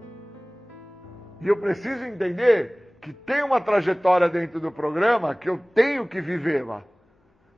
e eu preciso entender que tem uma trajetória dentro do programa que eu tenho que viver lá.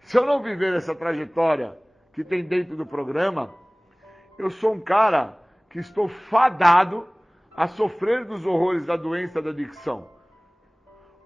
Se eu não viver essa trajetória que tem dentro do programa, eu sou um cara que estou fadado a sofrer dos horrores da doença da adicção.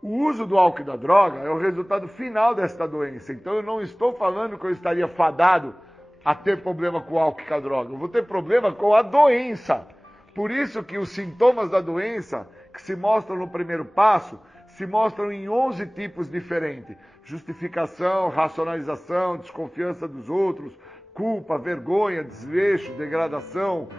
O uso do álcool e da droga é o resultado final desta doença. Então eu não estou falando que eu estaria fadado a ter problema com o álcool e com a droga. Eu vou ter problema com a doença. Por isso que os sintomas da doença que se mostram no primeiro passo se mostram em 11 tipos diferentes: justificação, racionalização, desconfiança dos outros, culpa, vergonha, desleixo, degradação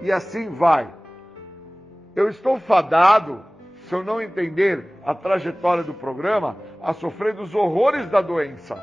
e assim vai. Eu estou fadado, se eu não entender a trajetória do programa, a sofrer dos horrores da doença.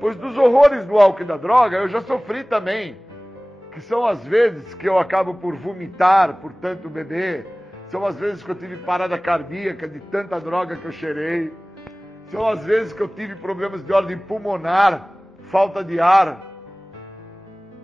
Pois dos horrores do álcool e da droga eu já sofri também que são as vezes que eu acabo por vomitar por tanto beber, são as vezes que eu tive parada cardíaca de tanta droga que eu cheirei, são as vezes que eu tive problemas de ordem pulmonar, falta de ar,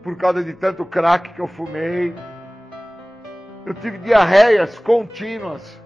por causa de tanto crack que eu fumei. Eu tive diarreias contínuas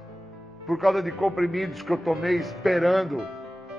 por causa de comprimidos que eu tomei esperando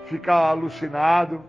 ficar alucinado,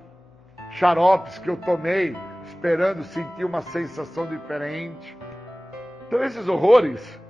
xaropes que eu tomei esperando sentir uma sensação diferente. Então, esses horrores,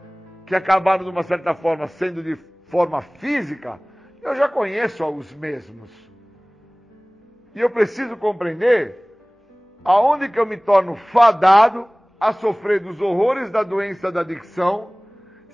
que acabaram de uma certa forma sendo de forma física, eu já conheço os mesmos. E eu preciso compreender aonde que eu me torno fadado a sofrer dos horrores da doença da adicção,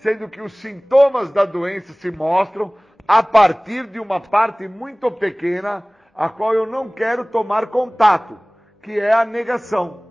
sendo que os sintomas da doença se mostram a partir de uma parte muito pequena, a qual eu não quero tomar contato que é a negação.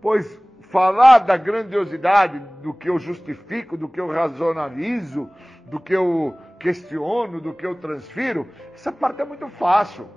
Pois falar da grandiosidade do que eu justifico, do que eu razonalizo, do que eu questiono, do que eu transfiro, essa parte é muito fácil.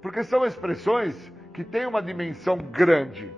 Porque são expressões que têm uma dimensão grande.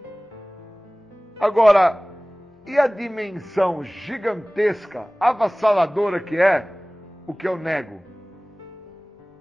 Agora, e a dimensão gigantesca, avassaladora que é o que eu nego?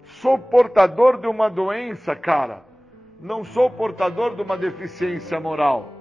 Sou portador de uma doença, cara, não sou portador de uma deficiência moral.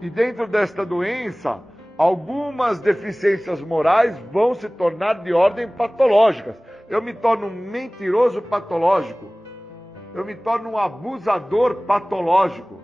E dentro desta doença, algumas deficiências morais vão se tornar de ordem patológicas. Eu me torno um mentiroso patológico. Eu me torno um abusador patológico.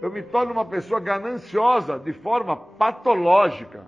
Eu me torno uma pessoa gananciosa de forma patológica.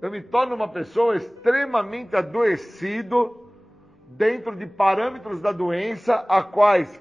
Eu me torno uma pessoa extremamente adoecido dentro de parâmetros da doença, a quais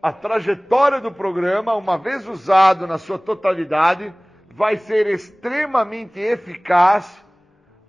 a trajetória do programa, uma vez usado na sua totalidade, vai ser extremamente eficaz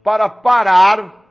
para parar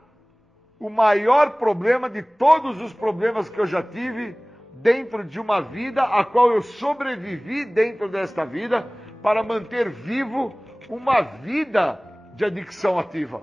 o maior problema de todos os problemas que eu já tive dentro de uma vida a qual eu sobrevivi dentro desta vida para manter vivo uma vida de adicção ativa.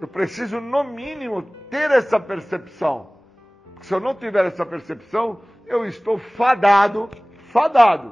Eu preciso, no mínimo, ter essa percepção. Porque se eu não tiver essa percepção, eu estou fadado, fadado,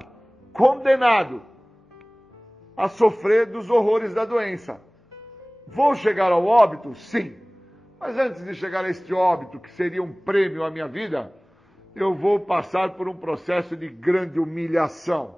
condenado a sofrer dos horrores da doença. Vou chegar ao óbito? Sim. Mas antes de chegar a este óbito, que seria um prêmio à minha vida, eu vou passar por um processo de grande humilhação.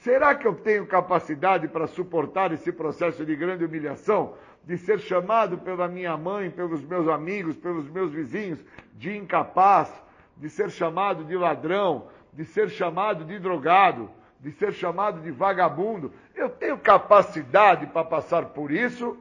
Será que eu tenho capacidade para suportar esse processo de grande humilhação? de ser chamado pela minha mãe, pelos meus amigos, pelos meus vizinhos de incapaz, de ser chamado de ladrão, de ser chamado de drogado, de ser chamado de vagabundo. Eu tenho capacidade para passar por isso?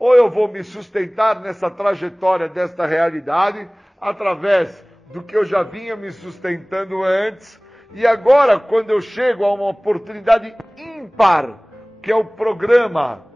Ou eu vou me sustentar nessa trajetória desta realidade através do que eu já vinha me sustentando antes? E agora, quando eu chego a uma oportunidade ímpar, que é o programa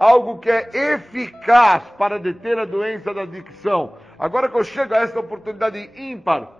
algo que é eficaz para deter a doença da adicção. Agora que eu chego a esta oportunidade ímpar,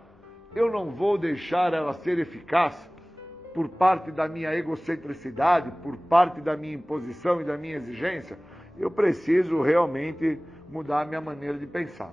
eu não vou deixar ela ser eficaz por parte da minha egocentricidade, por parte da minha imposição e da minha exigência. Eu preciso realmente mudar a minha maneira de pensar.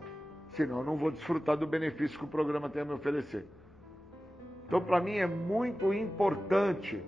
Senão eu não vou desfrutar do benefício que o programa tem a me oferecer. Então, para mim é muito importante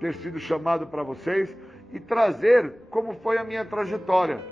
ter sido chamado para vocês e trazer como foi a minha trajetória.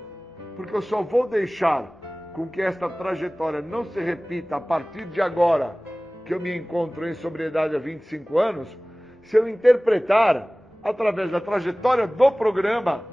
Porque eu só vou deixar com que esta trajetória não se repita a partir de agora, que eu me encontro em sobriedade há 25 anos, se eu interpretar através da trajetória do programa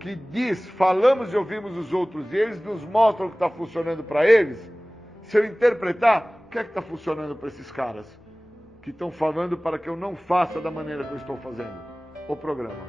que diz, falamos e ouvimos os outros e eles nos mostram o que está funcionando para eles, se eu interpretar, o que é que está funcionando para esses caras que estão falando para que eu não faça da maneira que eu estou fazendo o programa.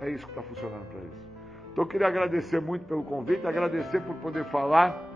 É isso que está funcionando para eles. Então eu queria agradecer muito pelo convite, agradecer por poder falar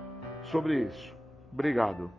sobre isso. Obrigado.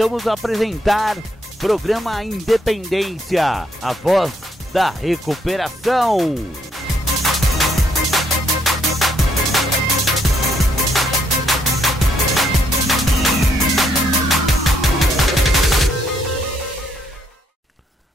Voltamos a apresentar Programa Independência, a voz da recuperação.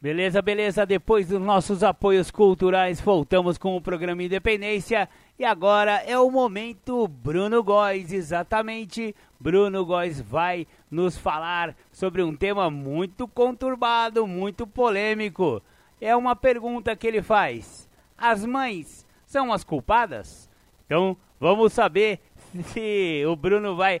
Beleza, beleza. Depois dos nossos apoios culturais, voltamos com o programa Independência. E agora é o momento Bruno Góes, exatamente. Bruno Góes vai nos falar sobre um tema muito conturbado, muito polêmico. É uma pergunta que ele faz: As mães são as culpadas? Então, vamos saber se o Bruno vai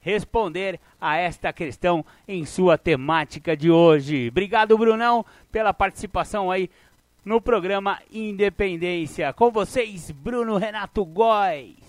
responder a esta questão em sua temática de hoje. Obrigado, Brunão, pela participação aí no programa Independência. Com vocês, Bruno Renato Góes.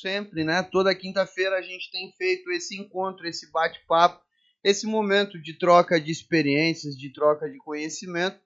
Sempre, né? Toda quinta-feira a gente tem feito esse encontro, esse bate-papo, esse momento de troca de experiências, de troca de conhecimento,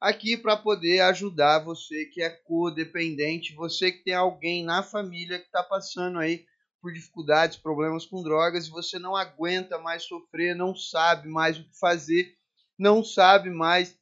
aqui para poder ajudar você que é codependente, você que tem alguém na família que está passando aí por dificuldades, problemas com drogas, e você não aguenta mais sofrer, não sabe mais o que fazer, não sabe mais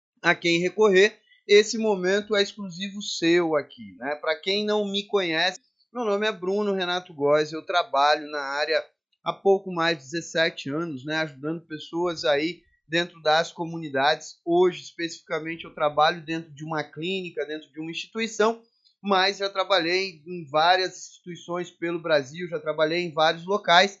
a quem recorrer. Esse momento é exclusivo seu aqui, né? Para quem não me conhece, meu nome é Bruno Renato Góes, eu trabalho na área há pouco mais de 17 anos, né, ajudando pessoas aí dentro das comunidades. Hoje, especificamente, eu trabalho dentro de uma clínica, dentro de uma instituição mas já trabalhei em várias instituições pelo Brasil, já trabalhei em vários locais.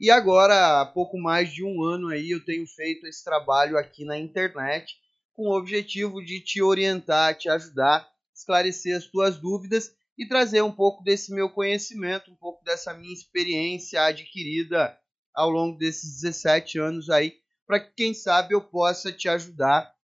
E agora, há pouco mais de um ano aí, eu tenho feito esse trabalho aqui na internet com o objetivo de te orientar, te ajudar, esclarecer as tuas dúvidas e trazer um pouco desse meu conhecimento, um pouco dessa minha experiência adquirida ao longo desses 17 anos aí, para que quem sabe eu possa te ajudar,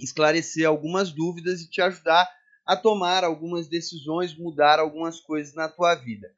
esclarecer algumas dúvidas e te ajudar a tomar algumas decisões, mudar algumas coisas na tua vida.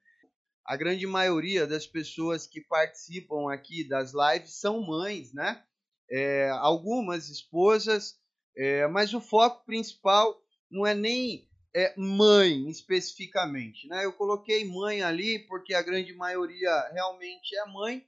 A grande maioria das pessoas que participam aqui das lives são mães, né? É, algumas esposas, é, mas o foco principal não é nem é, mãe especificamente, né? Eu coloquei mãe ali porque a grande maioria realmente é mãe,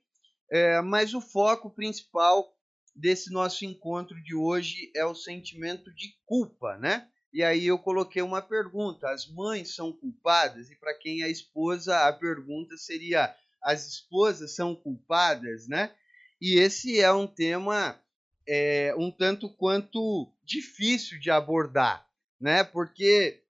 é, mas o foco principal desse nosso encontro de hoje é o sentimento de culpa, né? E aí eu coloquei uma pergunta: as mães são culpadas? E para quem é esposa, a pergunta seria: as esposas são culpadas, né? E esse é um tema é, um tanto quanto difícil de abordar, né? Porque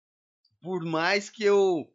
por mais que eu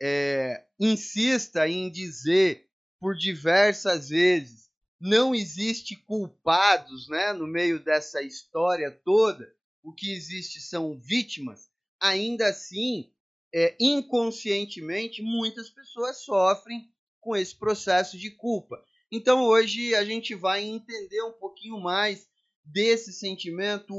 é, insista em dizer por diversas vezes não existe culpados, né, no meio dessa história toda, o que existe são vítimas, ainda assim, é, inconscientemente, muitas pessoas sofrem com esse processo de culpa. Então hoje a gente vai entender um pouquinho mais desse sentimento,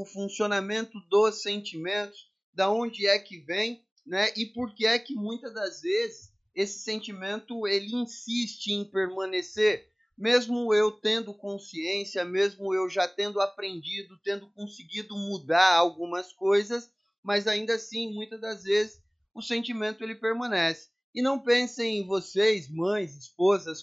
o funcionamento dos sentimentos, da onde é que vem, né? E por que é que muitas das vezes esse sentimento ele insiste em permanecer mesmo eu tendo consciência, mesmo eu já tendo aprendido, tendo conseguido mudar algumas coisas, mas ainda assim, muitas das vezes, o sentimento ele permanece. E não pensem em vocês, mães, esposas,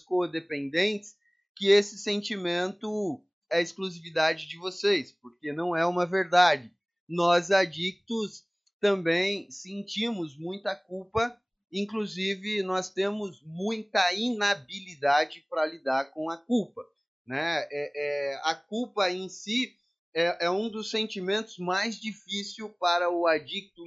codependentes, que esse sentimento é exclusividade de vocês, porque não é uma verdade. Nós adictos também sentimos muita culpa Inclusive, nós temos muita inabilidade para lidar com a culpa. Né? É, é, a culpa em si é, é, um dos sentimentos mais difíceis para o adicto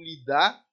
lidar,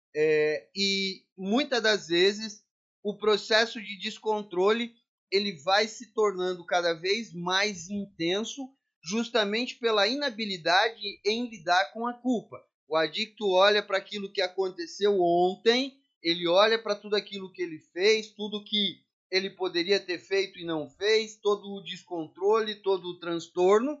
é, e muitas das vezes o processo de descontrole ele vai se tornando cada vez mais intenso, justamente pela inabilidade em lidar com a culpa. O adicto olha para aquilo que aconteceu ontem ele olha para tudo aquilo que ele fez, tudo que ele poderia ter feito e não fez, todo o descontrole, todo o transtorno,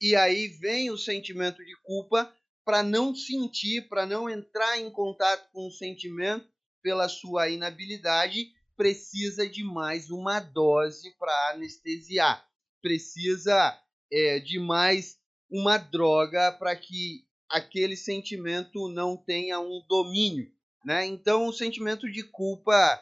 e aí vem o sentimento de culpa para não sentir, para não entrar em contato com o sentimento pela sua inabilidade, precisa de mais uma dose para anestesiar, precisa é, de mais uma droga para que aquele sentimento não tenha um domínio. Né? Então, o sentimento de culpa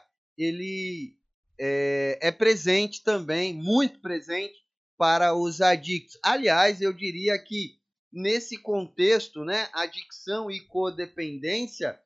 ele é, é presente também, muito presente para os adictos. Aliás, eu diria que nesse contexto, né, adicção e codependência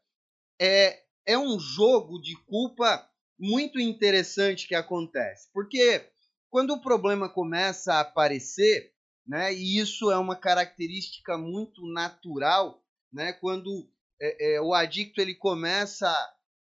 é, é um jogo de culpa muito interessante que acontece. Porque quando o problema começa a aparecer, né? E isso é uma característica muito natural, né? Quando é, é, o adicto ele começa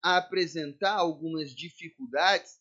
a apresentar algumas dificuldades,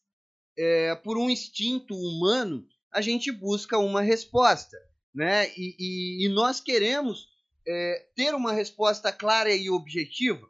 é, por um instinto humano, a gente busca uma resposta, né? E, e, e nós queremos é, ter uma resposta clara e objetiva.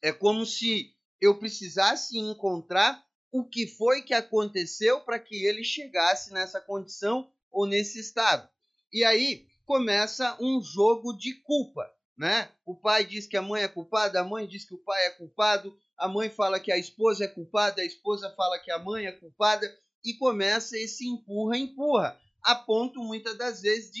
É como se eu precisasse encontrar o que foi que aconteceu para que ele chegasse nessa condição ou nesse estado. E aí começa um jogo de culpa, né? O pai diz que a mãe é culpada, a mãe diz que o pai é culpado, a mãe fala que a esposa é culpada, a esposa fala que a mãe é culpada e começa esse empurra empurra, a ponto muitas das vezes de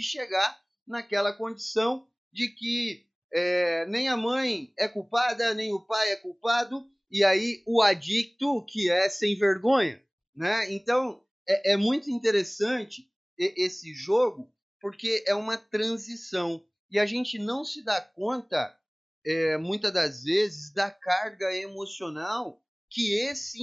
chegar naquela condição de que é, nem a mãe é culpada, nem o pai é culpado, e aí o adicto que é sem vergonha, né? Então é, é muito interessante esse jogo porque é uma transição e a gente não se dá conta é, muitas das vezes da carga emocional que esse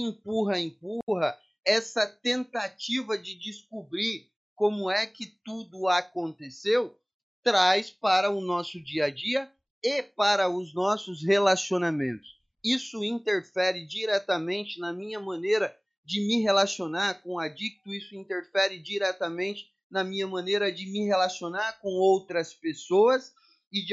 empurra empurra essa tentativa de descobrir como é que tudo aconteceu traz para o nosso dia a dia e para os nossos relacionamentos. Isso interfere diretamente na minha maneira de me relacionar com o adicto, isso interfere diretamente na minha maneira de me relacionar com outras pessoas e de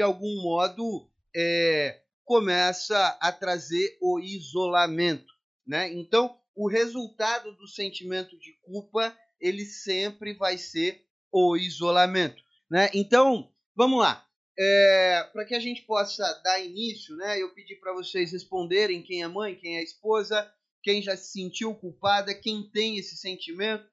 algum modo é, começa a trazer o isolamento, né? Então, o resultado do sentimento de culpa ele sempre vai ser o isolamento, né? Então, vamos lá. É, para que a gente possa dar início, né? Eu pedi para vocês responderem quem é mãe, quem é esposa, quem já se sentiu culpada, quem tem esse sentimento.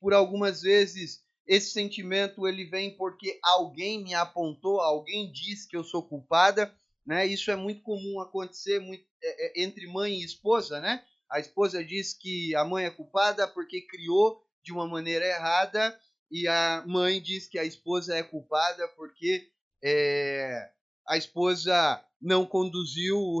Por algumas vezes esse sentimento ele vem porque alguém me apontou, alguém disse que eu sou culpada, né? Isso é muito comum acontecer muito, é, é, entre mãe e esposa, né? A esposa diz que a mãe é culpada porque criou de uma maneira errada e a mãe diz que a esposa é culpada porque é, a esposa não conduziu o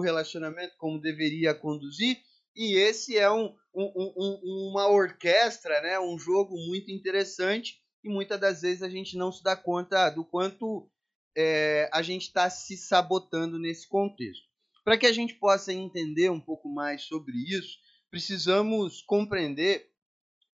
relacionamento como deveria conduzir. E esse é um, um, um, uma orquestra, né? um jogo muito interessante e muitas das vezes a gente não se dá conta do quanto é, a gente está se sabotando nesse contexto. Para que a gente possa entender um pouco mais sobre isso, precisamos compreender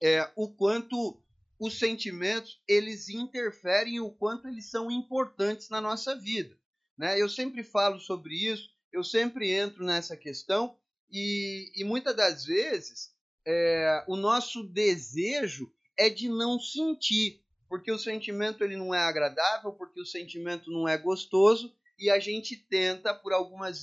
é, o quanto os sentimentos eles interferem o quanto eles são importantes na nossa vida. Né? Eu sempre falo sobre isso, eu sempre entro nessa questão e, e muitas das vezes é, o nosso desejo é de não sentir, porque o sentimento ele não é agradável, porque o sentimento não é gostoso e a gente tenta por algumas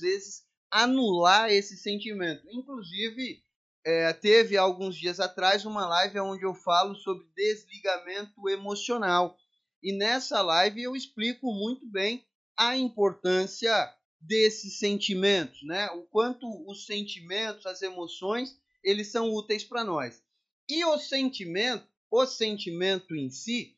vezes anular esse sentimento. Inclusive é, teve alguns dias atrás uma live onde eu falo sobre desligamento emocional e nessa live eu explico muito bem a importância desses sentimentos, né? O quanto os sentimentos, as emoções, eles são úteis para nós. E o sentimento o sentimento em si,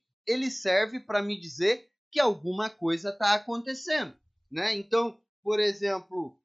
ele serve para me dizer que alguma coisa está acontecendo, né? Então, por exemplo,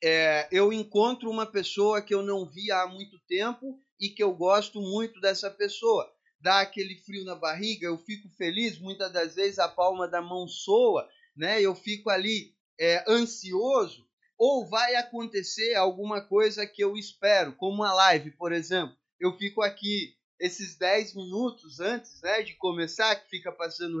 é, eu encontro uma pessoa que eu não via há muito tempo e que eu gosto muito dessa pessoa. Dá aquele frio na barriga, eu fico feliz, muitas das vezes a palma da mão soa, né? Eu fico ali é, ansioso, ou vai acontecer alguma coisa que eu espero, como uma live, por exemplo. Eu fico aqui esses 10 minutos antes né, de começar, que fica passando o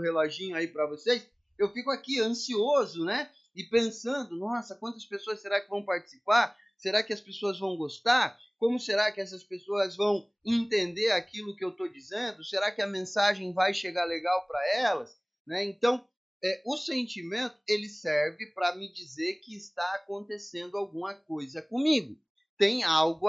reloginho aí para vocês, eu fico aqui ansioso, né? E pensando, nossa, quantas pessoas será que vão participar? Será que as pessoas vão gostar? Como será que essas pessoas vão entender aquilo que eu estou dizendo? Será que a mensagem vai chegar legal para elas? Né? Então, é, o sentimento ele serve para me dizer que está acontecendo alguma coisa comigo. Tem algo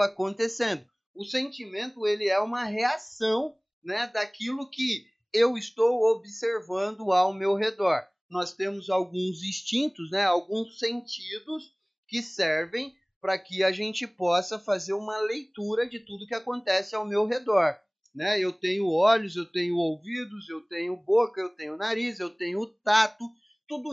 acontecendo o sentimento ele é uma reação né, daquilo que eu estou observando ao meu redor. Nós temos alguns instintos, né, alguns sentidos que servem para que a gente possa fazer uma leitura de tudo que acontece ao meu redor. Né? Eu tenho olhos, eu tenho ouvidos, eu tenho boca, eu tenho nariz, eu tenho tato. Tudo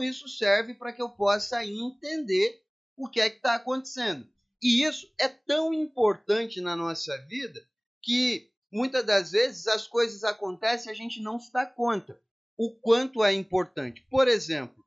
isso serve para que eu possa entender o que é que está acontecendo. E isso é tão importante na nossa vida que muitas das vezes as coisas acontecem e a gente não se dá conta. o quanto é importante. Por exemplo,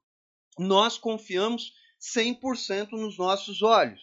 nós confiamos 100% nos nossos olhos.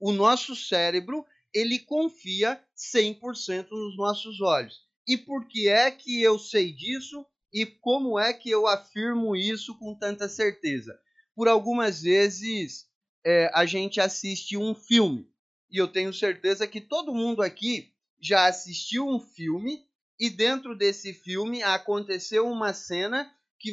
O nosso cérebro, ele confia 100% nos nossos olhos. E por que é que eu sei disso? E como é que eu afirmo isso com tanta certeza? Por algumas vezes é, a gente assiste um filme. E eu tenho certeza que todo mundo aqui já assistiu um filme e dentro desse filme aconteceu uma cena que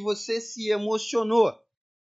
você se emocionou.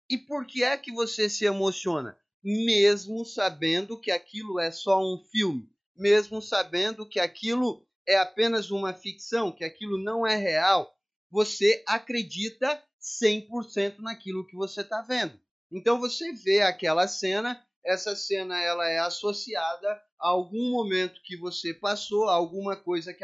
E por que é que você se emociona? Mesmo sabendo que aquilo é só um filme, mesmo sabendo que aquilo é apenas uma ficção, que aquilo não é real, você acredita 100% naquilo que você está vendo. Então você vê aquela cena, essa cena ela é associada a algum momento que você passou, a alguma coisa que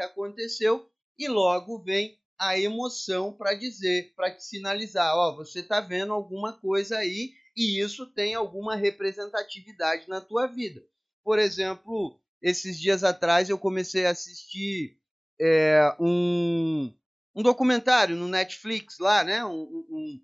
aconteceu e logo vem a emoção para dizer, para te sinalizar, ó, você está vendo alguma coisa aí e isso tem alguma representatividade na tua vida. Por exemplo, esses dias atrás eu comecei a assistir é, um, um documentário no Netflix lá, né? Um, um,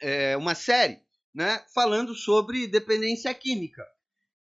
é, uma série, né? Falando sobre dependência química.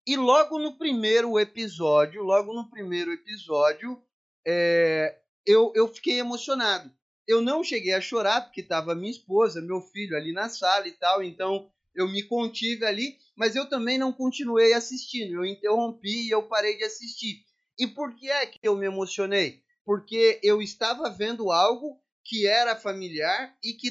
E logo no primeiro episódio, logo no primeiro episódio, é, eu, eu fiquei emocionado. Eu não cheguei a chorar porque estava minha esposa, meu filho ali na sala e tal, então eu me contive ali, mas eu também não continuei assistindo. Eu interrompi e eu parei de assistir. E por que é que eu me emocionei? Porque eu estava vendo algo que era familiar e que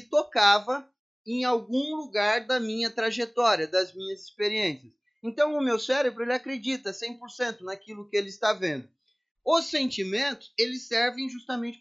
tocava em algum lugar da minha trajetória, das minhas experiências. Então o meu cérebro ele acredita 100% naquilo que ele está vendo. Os sentimentos, eles servem justamente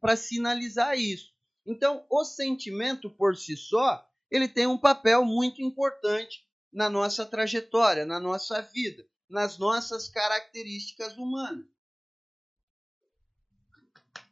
para sinalizar isso. Então, o sentimento por si só, ele tem um papel muito importante na nossa trajetória, na nossa vida, nas nossas características humanas.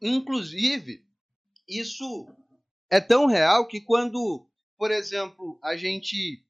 Inclusive, isso é tão real que quando, por exemplo, a gente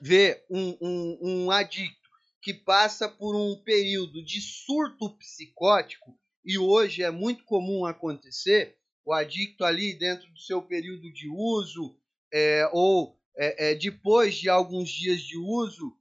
vê um, um, um adicto que passa por um período de surto psicótico, e hoje é muito comum acontecer, o adicto ali dentro do seu período de uso, é, ou é, é, depois de alguns dias de uso,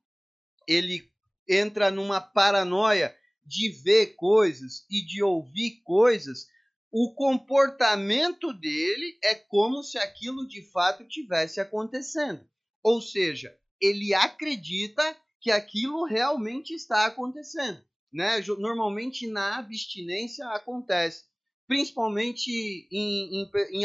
ele entra numa paranoia de ver coisas e de ouvir coisas, o comportamento dele é como se aquilo de fato tivesse acontecendo. Ou seja, ele acredita que aquilo realmente está acontecendo. Né? Normalmente na abstinência acontece, principalmente em, em, em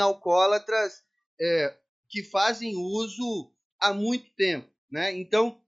alcoólatras é, que fazem uso há muito tempo, né? Então,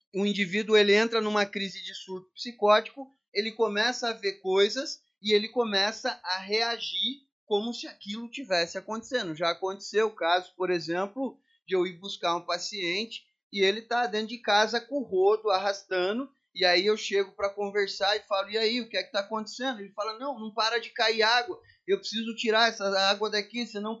o indivíduo ele entra numa crise de surto psicótico, ele começa a ver coisas e ele começa a reagir como se aquilo tivesse acontecendo. Já aconteceu o caso, por exemplo, de eu ir buscar um paciente e ele tá dentro de casa com o rodo arrastando e aí eu chego para conversar e falo: "E aí, o que é que tá acontecendo?" Ele fala: "Não, não para de cair água. Eu preciso tirar essa água daqui, senão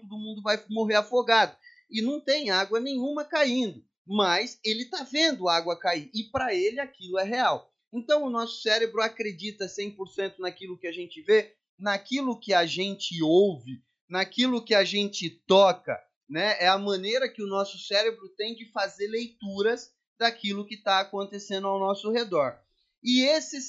todo mundo vai morrer afogado." e não tem água nenhuma caindo, mas ele está vendo água cair e para ele aquilo é real. Então o nosso cérebro acredita 100% naquilo que a gente vê, naquilo que a gente ouve, naquilo que a gente toca, né? É a maneira que o nosso cérebro tem de fazer leituras daquilo que está acontecendo ao nosso redor. E esses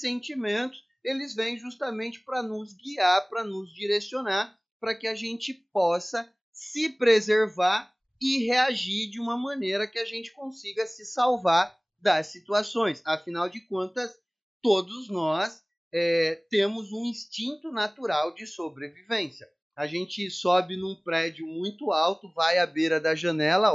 sentimentos, eles vêm justamente para nos guiar, para nos direcionar, para que a gente possa se preservar e reagir de uma maneira que a gente consiga se salvar das situações. Afinal de contas, todos nós é, temos um instinto natural de sobrevivência. A gente sobe num prédio muito alto, vai à beira da janela,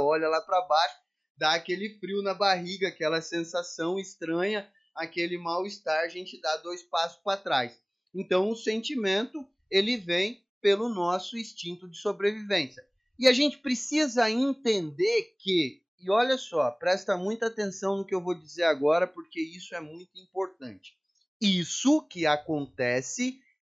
olha lá para baixo, dá aquele frio na barriga, aquela sensação estranha, aquele mal-estar, a gente dá dois passos para trás. Então, o sentimento ele vem pelo nosso instinto de sobrevivência. E a gente precisa entender que, e olha só, presta muita atenção no que eu vou dizer agora, porque isso é muito importante. Isso que acontece,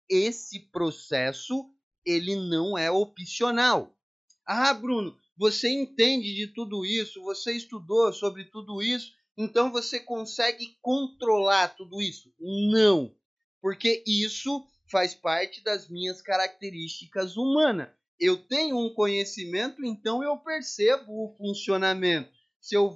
esse processo, ele não é opcional. Ah, Bruno, você entende de tudo isso, você estudou sobre tudo isso, então você consegue controlar tudo isso? Não, porque isso faz parte das minhas características humanas eu tenho um conhecimento, então eu percebo o funcionamento. Se eu,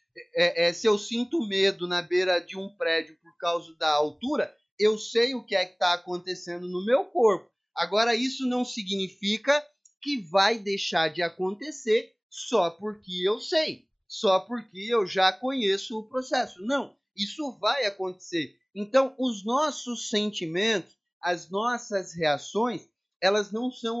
é, é, se eu sinto medo na beira de um prédio por causa da altura, eu sei o que é que está acontecendo no meu corpo. Agora, isso não significa que vai deixar de acontecer só porque eu sei, só porque eu já conheço o processo. Não, isso vai acontecer. Então, os nossos sentimentos, as nossas reações, elas não são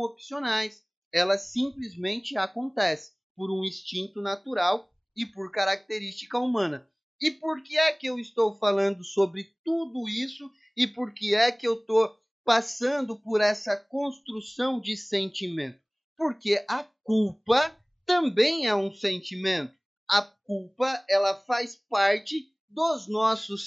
opcionais, elas simplesmente acontecem por um instinto natural e por característica humana. E por que é que eu estou falando sobre tudo isso e por que é que eu estou passando por essa construção de sentimento? Porque a culpa também é um sentimento. A culpa, ela faz parte dos nossos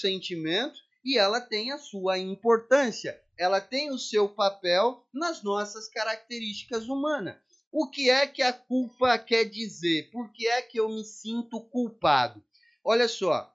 sentimentos e ela tem a sua importância. Ela tem o seu papel nas nossas características humanas. O que é que a culpa quer dizer? Por que é que eu me sinto culpado? Olha só,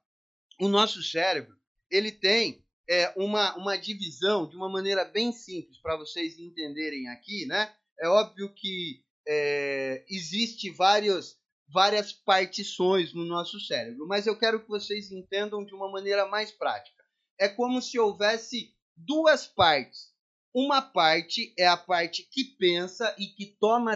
o nosso cérebro ele tem é, uma, uma divisão de uma maneira bem simples para vocês entenderem aqui, né? É óbvio que é, existe vários, várias partições no nosso cérebro, mas eu quero que vocês entendam de uma maneira mais prática. É como se houvesse duas partes. Uma parte é a parte que pensa e que toma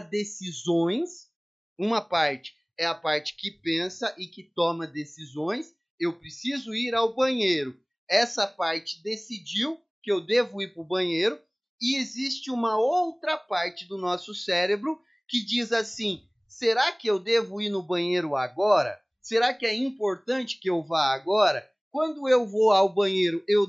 decisões. Uma parte é a parte que pensa e que toma decisões. Eu preciso ir ao banheiro. Essa parte decidiu que eu devo ir para o banheiro. E existe uma outra parte do nosso cérebro que diz assim: será que eu devo ir no banheiro agora? Será que é importante que eu vá agora? Quando eu vou ao banheiro, eu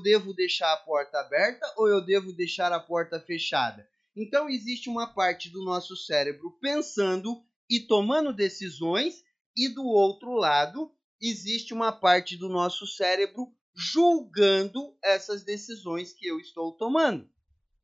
devo deixar a porta aberta ou eu devo deixar a porta fechada? Então existe uma parte do nosso cérebro pensando e tomando decisões, e do outro lado existe uma parte do nosso cérebro julgando essas decisões que eu estou tomando.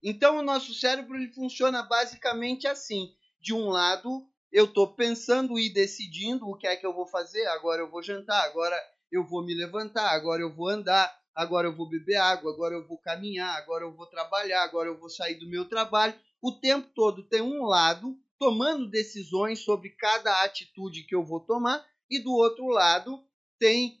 Então o nosso cérebro ele funciona basicamente assim de um lado, eu estou pensando e decidindo o que é que eu vou fazer. Agora eu vou jantar, agora eu vou me levantar, agora eu vou andar, agora eu vou beber água, agora eu vou caminhar, agora eu vou trabalhar, agora eu vou sair do meu trabalho. O tempo todo tem um lado tomando decisões sobre cada atitude que eu vou tomar, e do outro lado tem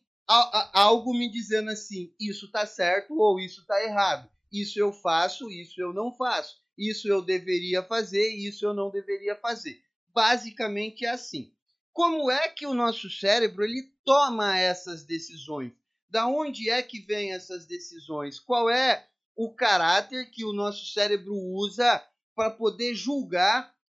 algo me dizendo assim: isso está certo ou isso está errado. Isso eu faço, isso eu não faço isso eu deveria fazer isso eu não deveria fazer. Basicamente é assim. Como é que o nosso cérebro ele toma essas decisões? Da onde é que vêm essas decisões? Qual é o caráter que o nosso cérebro usa para poder julgar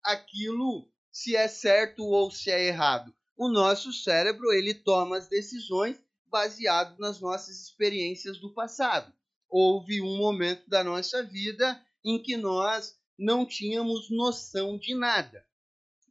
aquilo se é certo ou se é errado? O nosso cérebro ele toma as decisões baseado nas nossas experiências do passado. Houve um momento da nossa vida em que nós não tínhamos noção de nada.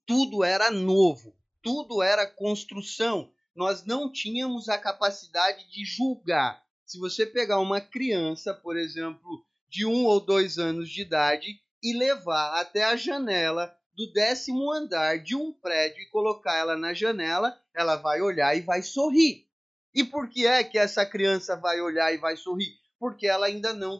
Tudo era novo, tudo era construção. Nós não tínhamos a capacidade de julgar. Se você pegar uma criança, por exemplo, de um ou dois anos de idade e levar até a janela do décimo andar de um prédio e colocar ela na janela, ela vai olhar e vai sorrir. E por que é que essa criança vai olhar e vai sorrir? Porque ela ainda não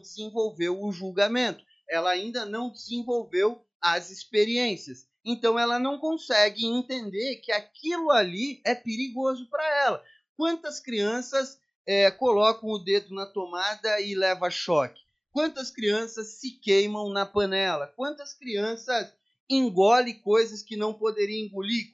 desenvolveu o julgamento ela ainda não desenvolveu as experiências. Então ela não consegue entender que aquilo ali é perigoso para ela. Quantas crianças é, colocam o dedo na tomada e leva choque? Quantas crianças se queimam na panela? Quantas crianças engolem coisas que não poderiam engolir?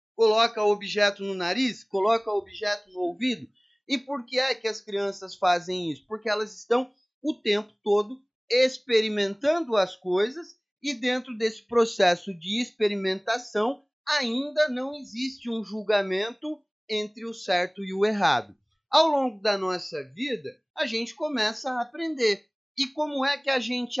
Coloca objeto no nariz? Coloca objeto no ouvido? E por que é que as crianças fazem isso? Porque elas estão o tempo todo experimentando as coisas e dentro desse processo de experimentação ainda não existe um julgamento entre o certo e o errado. Ao longo da nossa vida, a gente começa a aprender. E como é que a gente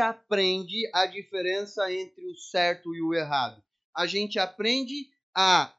aprende a diferença entre o certo e o errado? A gente aprende a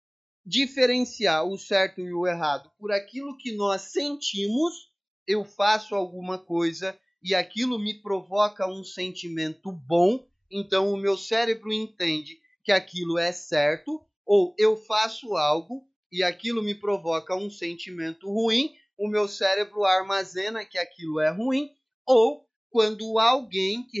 diferenciar o certo e o errado por aquilo que nós sentimos. Eu faço alguma coisa e aquilo me provoca um sentimento bom, então o meu cérebro entende que aquilo é certo, ou eu faço algo e aquilo me provoca um sentimento ruim, o meu cérebro armazena que aquilo é ruim, ou quando alguém que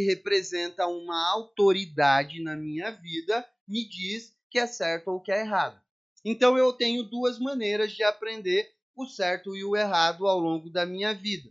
representa uma autoridade na minha vida me diz que é certo ou que é errado. Então eu tenho duas maneiras de aprender o certo e o errado ao longo da minha vida.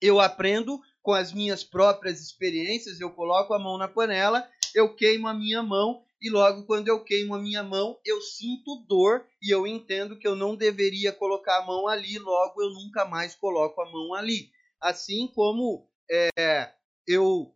Eu aprendo com as minhas próprias experiências, eu coloco a mão na panela, eu queimo a minha mão e logo quando eu queimo a minha mão, eu sinto dor e eu entendo que eu não deveria colocar a mão ali, logo eu nunca mais coloco a mão ali. Assim como é, eu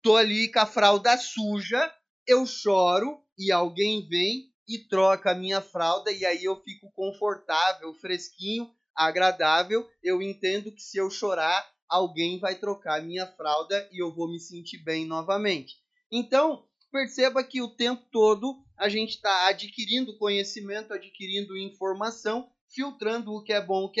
tô ali com a fralda suja, eu choro e alguém vem e troca a minha fralda e aí eu fico confortável, fresquinho, agradável. Eu entendo que se eu chorar, alguém vai trocar minha fralda e eu vou me sentir bem novamente. Então, perceba que o tempo todo a gente está adquirindo conhecimento, adquirindo informação, filtrando o que é bom, o que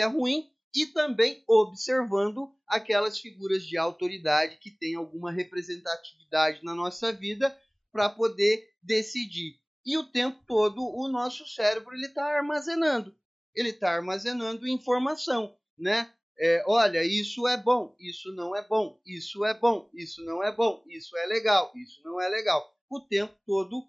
é ruim e também observando aquelas figuras de autoridade que têm alguma representatividade na nossa vida para poder decidir. E o tempo todo o nosso cérebro ele está armazenando, ele está armazenando informação, né? É, olha, isso é bom, isso não é bom, isso é bom, isso não é bom, isso é legal, isso não é legal. O tempo todo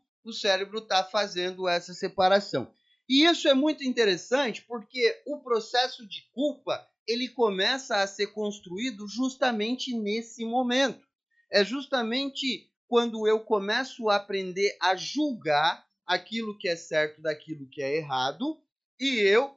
o cérebro está fazendo essa separação. E isso é muito interessante porque o processo de culpa ele começa a ser construído justamente nesse momento. É justamente quando eu começo a aprender a julgar aquilo que é certo daquilo que é errado e eu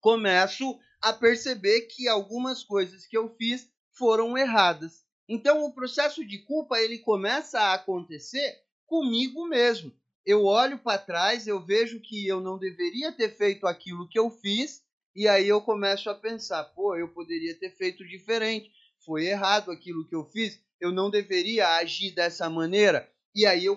começo a perceber que algumas coisas que eu fiz foram erradas. Então o processo de culpa ele começa a acontecer comigo mesmo. Eu olho para trás, eu vejo que eu não deveria ter feito aquilo que eu fiz e aí eu começo a pensar, pô, eu poderia ter feito diferente. Foi errado aquilo que eu fiz, eu não deveria agir dessa maneira. E aí eu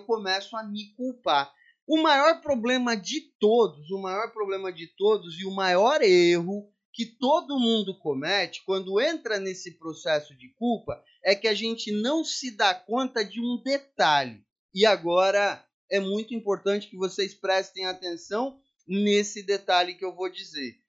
começo a me culpar. O maior problema de todos, o maior problema de todos e o maior erro que todo mundo comete quando entra nesse processo de culpa é que a gente não se dá conta de um detalhe. E agora é muito importante que vocês prestem atenção nesse detalhe que eu vou dizer.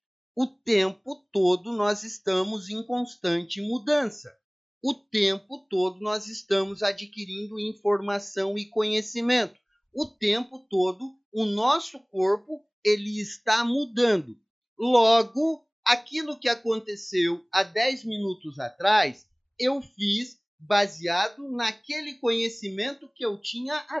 O tempo todo nós estamos em constante mudança. O tempo todo nós estamos adquirindo informação e conhecimento o tempo todo o nosso corpo ele está mudando. Logo, aquilo que aconteceu há 10 minutos atrás, eu fiz baseado naquele conhecimento que eu tinha há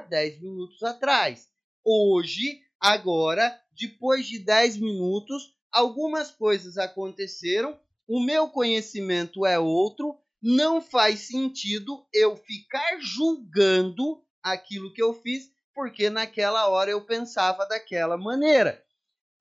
10 minutos atrás. Hoje, agora, depois de 10 minutos, algumas coisas aconteceram, o meu conhecimento é outro, não faz sentido eu ficar julgando aquilo que eu fiz porque naquela hora eu pensava daquela maneira.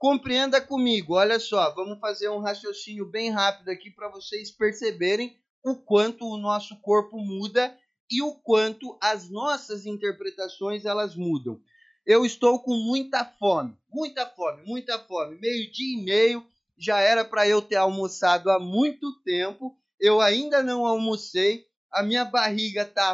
Compreenda comigo, olha só, vamos fazer um raciocínio bem rápido aqui para vocês perceberem o quanto o nosso corpo muda e o quanto as nossas interpretações elas mudam. Eu estou com muita fome, muita fome, muita fome. Meio-dia e meio já era para eu ter almoçado há muito tempo. Eu ainda não almocei, a minha barriga tá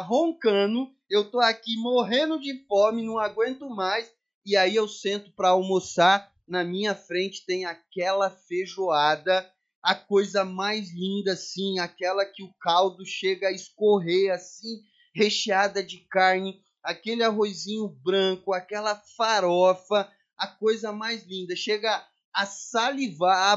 roncando eu tô aqui morrendo de fome, não aguento mais, e aí eu sento para almoçar, na minha frente tem aquela feijoada, a coisa mais linda assim, aquela que o caldo chega a escorrer assim, recheada de carne, aquele arrozinho branco, aquela farofa, a coisa mais linda, chega a salivar a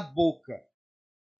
boca.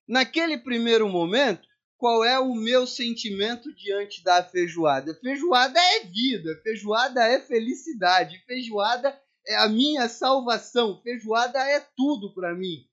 Naquele primeiro momento, qual é o meu sentimento diante da feijoada. Feijoada é vida, feijoada é felicidade, feijoada é a minha salvação, feijoada é tudo para mim.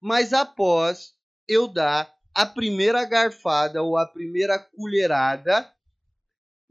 Mas após eu dar a primeira garfada ou a primeira colherada,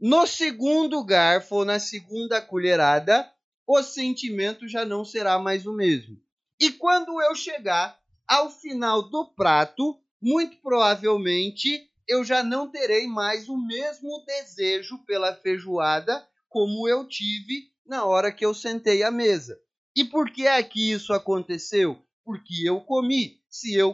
no segundo garfo ou na segunda colherada, o sentimento já não será mais o mesmo. E quando eu chegar ao final do prato, muito provavelmente eu já não terei mais o mesmo desejo pela feijoada como eu tive na hora que eu sentei à mesa. E por que é que isso aconteceu? Porque eu comi. Se eu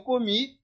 comi,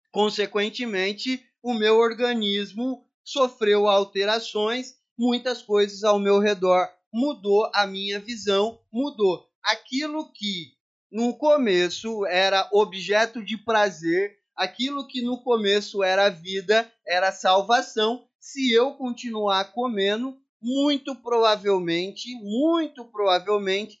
consequentemente, o meu organismo sofreu alterações, muitas coisas ao meu redor mudou, a minha visão mudou. Aquilo que no começo era objeto de prazer aquilo que no começo era vida, era salvação. Se eu continuar comendo, muito provavelmente, muito provavelmente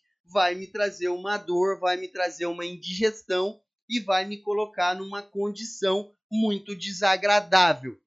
vai me trazer uma dor, vai me trazer uma indigestão e vai me colocar numa condição muito desagradável.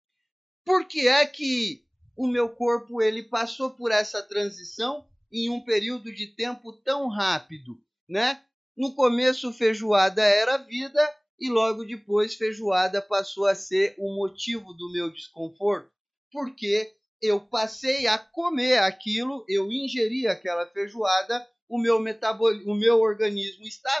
Por que é que o meu corpo ele passou por essa transição em um período de tempo tão rápido, né? No começo feijoada era vida e logo depois feijoada passou a ser o motivo do meu desconforto, porque eu passei a comer aquilo, eu ingeri aquela feijoada, o meu, metabol... o meu organismo está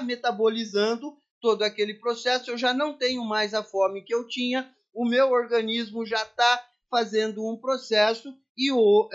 metabolizando todo aquele processo, eu já não tenho mais a fome que eu tinha, o meu organismo já está fazendo um processo e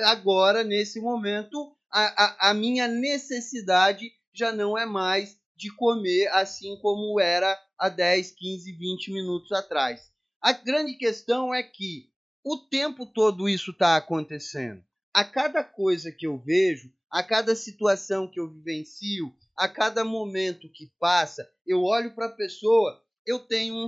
agora, nesse momento, a, a, a minha necessidade já não é mais de comer assim como era há 10, 15, 20 minutos atrás. A grande questão é que o tempo todo isso está acontecendo. A cada coisa que eu vejo, a cada situação que eu vivencio, a cada momento que passa, eu olho para a pessoa, eu tenho um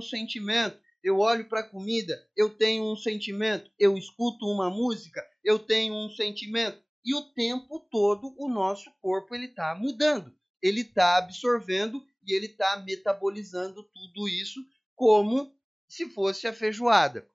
sentimento. Eu olho para a comida, eu tenho um sentimento. Eu escuto uma música, eu tenho um sentimento. E o tempo todo o nosso corpo ele está mudando, ele está absorvendo e ele está metabolizando tudo isso como se fosse a feijoada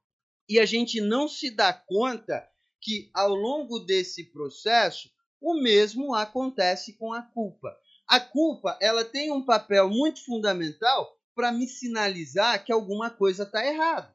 e a gente não se dá conta que ao longo desse processo o mesmo acontece com a culpa. A culpa, ela tem um papel muito fundamental para me sinalizar que alguma coisa está errada.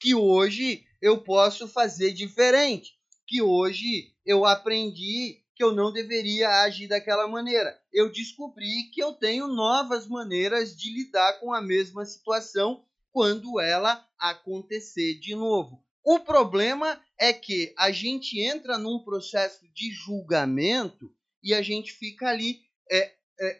Que hoje eu posso fazer diferente, que hoje eu aprendi que eu não deveria agir daquela maneira. Eu descobri que eu tenho novas maneiras de lidar com a mesma situação quando ela acontecer de novo. O problema é que a gente entra num processo de julgamento e a gente fica ali é, é,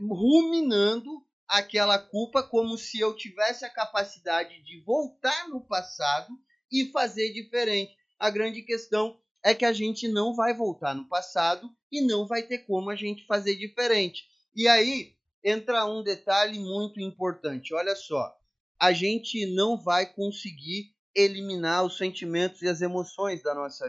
ruminando aquela culpa como se eu tivesse a capacidade de voltar no passado e fazer diferente. A grande questão é que a gente não vai voltar no passado e não vai ter como a gente fazer diferente. E aí entra um detalhe muito importante. Olha só, a gente não vai conseguir eliminar os sentimentos e as emoções da nossa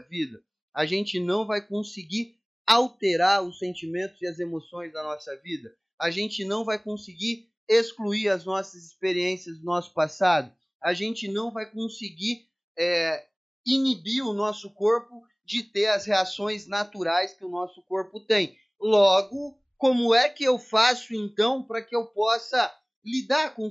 vida. A gente não vai conseguir alterar os sentimentos e as emoções da nossa vida. A gente não vai conseguir excluir as nossas experiências do nosso passado. A gente não vai conseguir é, inibir o nosso corpo de ter as reações naturais que o nosso corpo tem. Logo, como é que eu faço então para que eu possa lidar com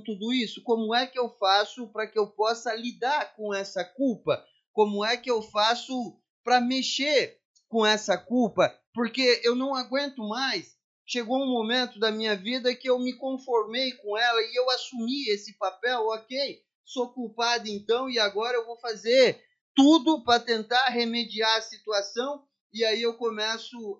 tudo isso? Como é que eu faço para que eu possa lidar com essa culpa? Como é que eu faço para mexer com essa culpa? Porque eu não aguento mais. Chegou um momento da minha vida que eu me conformei com ela e eu assumi esse papel, ok? Sou culpado então e agora eu vou fazer tudo para tentar remediar a situação e aí eu começo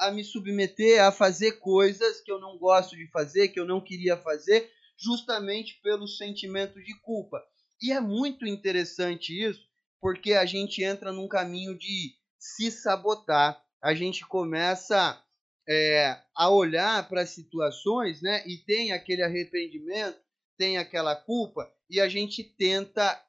a me submeter a fazer coisas que eu não gosto de fazer, que eu não queria fazer, justamente pelo sentimento de culpa. E é muito interessante isso, porque a gente entra num caminho de se sabotar. A gente começa é, a olhar para as situações, né? E tem aquele arrependimento, tem aquela culpa, e a gente tenta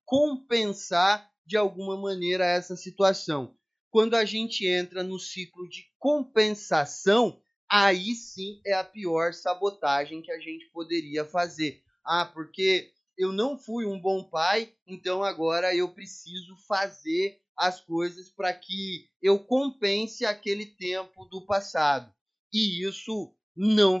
compensar de alguma maneira essa situação. Quando a gente entra no ciclo de compensação, aí sim é a pior sabotagem que a gente poderia fazer. Ah, porque eu não fui um bom pai, então agora eu preciso fazer as coisas para que eu compense aquele tempo do passado. E isso não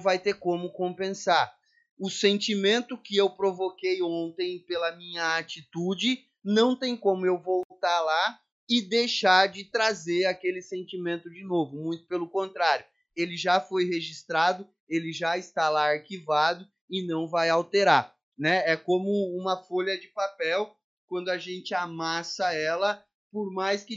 vai ter como compensar. O sentimento que eu provoquei ontem pela minha atitude, não tem como eu voltar lá e deixar de trazer aquele sentimento de novo. Muito pelo contrário, ele já foi registrado, ele já está lá arquivado e não vai alterar. Né? É como uma folha de papel, quando a gente amassa ela, por mais que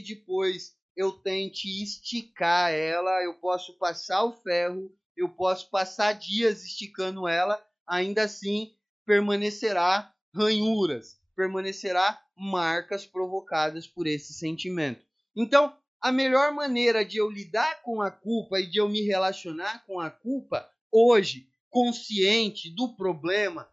depois eu tente esticar ela, eu posso passar o ferro, eu posso passar dias esticando ela, ainda assim permanecerá ranhuras, permanecerá marcas provocadas por esse sentimento. Então, a melhor maneira de eu lidar com a culpa e de eu me relacionar com a culpa hoje, consciente do problema,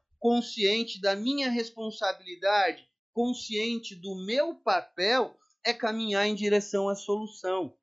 consciente da minha responsabilidade, consciente do meu papel, é caminhar em direção à solução.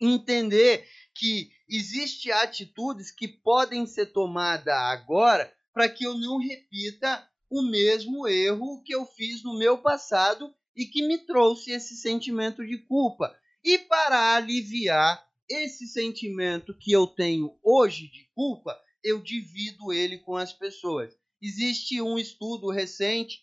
entender que existem atitudes que podem ser tomadas agora para que eu não repita o mesmo erro que eu fiz no meu passado e que me trouxe esse sentimento de culpa. E para aliviar esse sentimento que eu tenho hoje de culpa, eu divido ele com as pessoas. Existe um estudo recente,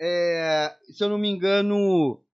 é, se eu não me engano,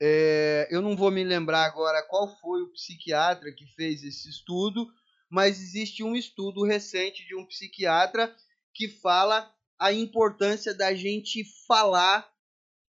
é, eu não vou me lembrar agora qual foi o psiquiatra que fez esse estudo, mas existe um estudo recente de um psiquiatra que fala a importância da gente falar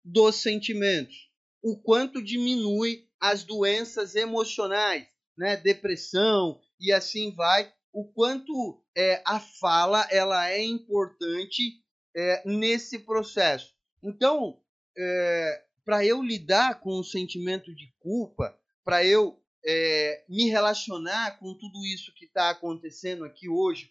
dos sentimentos, o quanto diminui as doenças emocionais, né, depressão e assim vai, o quanto é, a fala ela é importante é, nesse processo. Então, é, para eu lidar com o sentimento de culpa, para eu é, me relacionar com tudo isso que está acontecendo aqui hoje,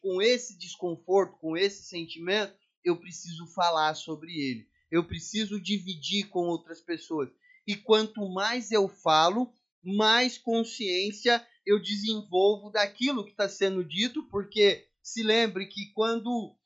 com esse desconforto, com esse sentimento, eu preciso falar sobre ele. Eu preciso dividir com outras pessoas. E quanto mais eu falo, mais consciência eu desenvolvo daquilo que está sendo dito, porque se lembre que quando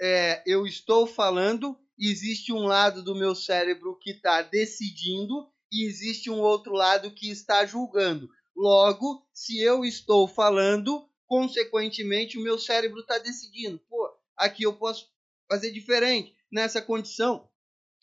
é, eu estou falando, existe um lado do meu cérebro que está decidindo e existe um outro lado que está julgando. Logo, se eu estou falando, consequentemente o meu cérebro está decidindo. Pô, aqui eu posso fazer diferente. Nessa condição,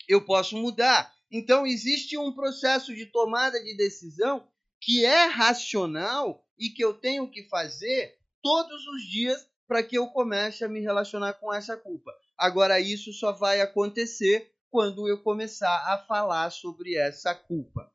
eu posso mudar. Então, existe um processo de tomada de decisão que é racional e que eu tenho que fazer todos os dias para que eu comece a me relacionar com essa culpa. Agora, isso só vai acontecer quando eu começar a falar sobre essa culpa.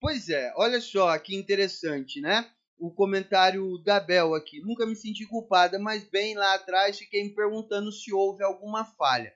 Pois é, olha só que interessante, né? O comentário da Bel aqui. Nunca me senti culpada, mas bem lá atrás fiquei me perguntando se houve alguma falha.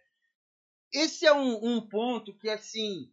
Esse é um, um ponto que, assim,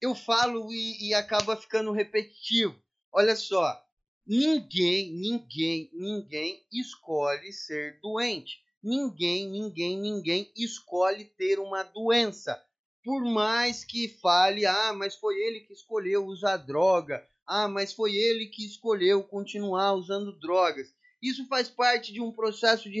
eu falo e, e acaba ficando repetitivo. Olha só, ninguém, ninguém, ninguém escolhe ser doente. Ninguém, ninguém, ninguém escolhe ter uma doença por mais que fale, ah, mas foi ele que escolheu usar droga, ah, mas foi ele que escolheu continuar usando drogas. Isso faz parte de um processo de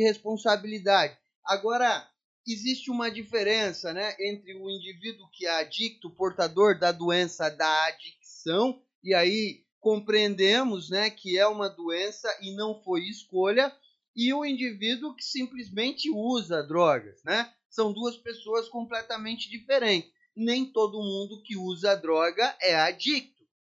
responsabilidade. Agora, existe uma diferença né, entre o indivíduo que é adicto, portador da doença da adicção, e aí compreendemos né, que é uma doença e não foi escolha, e o indivíduo que simplesmente usa drogas. Né? são duas pessoas completamente diferentes. Nem todo mundo que usa droga é adicto.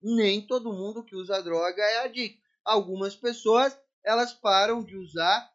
Nem todo mundo que usa droga é adicto. Algumas pessoas elas param de usar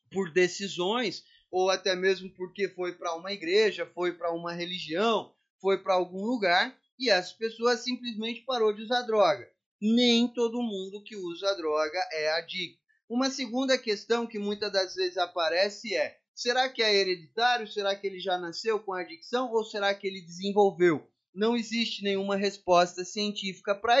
por decisões ou até mesmo porque foi para uma igreja, foi para uma religião, foi para algum lugar e as pessoas simplesmente parou de usar droga. Nem todo mundo que usa droga é adicto. Uma segunda questão que muitas das vezes aparece é: Será que é hereditário? Será que ele já nasceu com adicção ou será que ele desenvolveu? Não existe nenhuma resposta científica para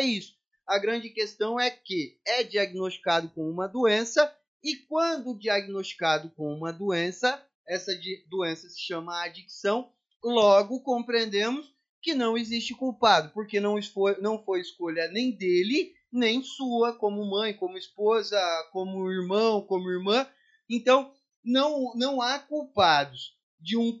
isso. A grande questão é que é diagnosticado com uma doença e quando diagnosticado com uma doença, essa doença se chama adicção, logo compreendemos que não existe culpado, porque não foi, não foi escolha nem dele, nem sua, como mãe, como esposa, como irmão, como irmã. Então, não, não há culpados. De um,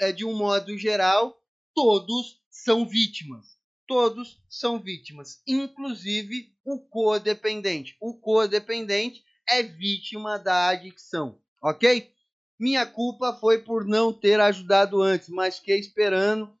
é, de um modo geral, todos são vítimas. Todos são vítimas, inclusive o codependente. O codependente é vítima da adicção, ok? Minha culpa foi por não ter ajudado antes, mas fiquei esperando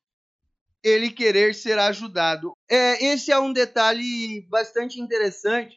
ele querer ser ajudado. É, esse é um detalhe bastante interessante,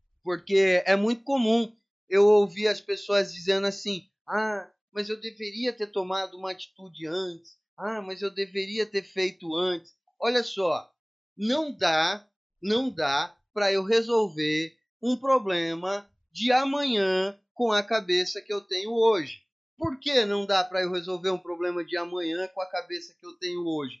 porque é muito comum eu ouvir as pessoas dizendo assim: ah, mas eu deveria ter tomado uma atitude antes. Ah, mas eu deveria ter feito antes. Olha só, não dá, não dá para eu resolver um problema de amanhã com a cabeça que eu tenho hoje. Por que não dá para eu resolver um problema de amanhã com a cabeça que eu tenho hoje?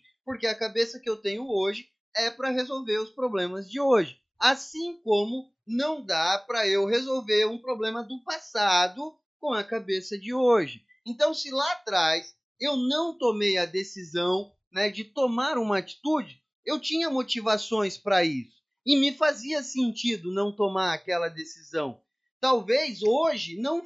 Porque a cabeça que eu tenho hoje é para resolver os problemas de hoje. Assim como não dá para eu resolver um problema do passado com a cabeça de hoje. Então, se lá atrás eu não tomei a decisão né, de tomar uma atitude, eu tinha motivações para isso. E me fazia sentido não tomar aquela decisão. Talvez hoje não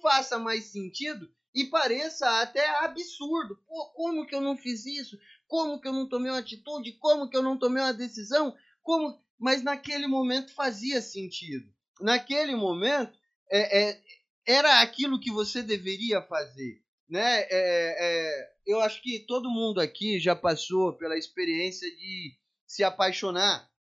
faça mais sentido e pareça até absurdo. Pô, como que eu não fiz isso? Como que eu não tomei uma atitude? Como que eu não tomei uma decisão? Como? Mas naquele momento fazia sentido. Naquele momento é, é, era aquilo que você deveria fazer, né? É, é, eu acho que todo mundo aqui já passou pela experiência de se apaixonar,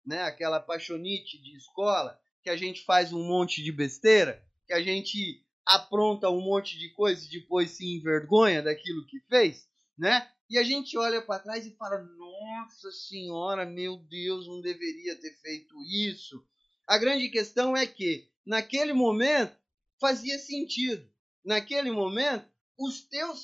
né? Aquela apaixonite de escola que a gente faz um monte de besteira, que a gente apronta um monte de coisa e depois se envergonha daquilo que fez, né? E a gente olha para trás e fala: Nossa Senhora, meu Deus, não deveria ter feito isso. A grande questão é que, naquele momento, fazia sentido. Naquele momento, os teus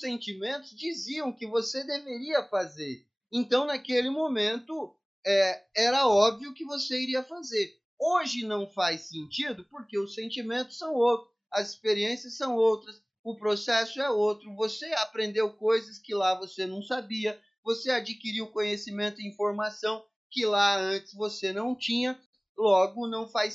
sentimentos diziam que você deveria fazer. Então, naquele momento, é, era óbvio que você iria fazer. Hoje não faz sentido porque os sentimentos são outros, as experiências são outras, o processo é outro. Você aprendeu coisas que lá você não sabia, você adquiriu conhecimento e informação que lá antes você não tinha. Logo, não faz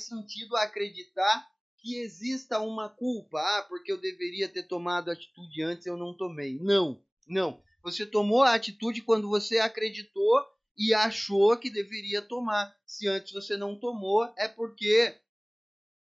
sentido acreditar que exista uma culpa. Ah, porque eu deveria ter tomado atitude antes, eu não tomei. Não, não. Você tomou a atitude quando você acreditou e achou que deveria tomar. Se antes você não tomou, é porque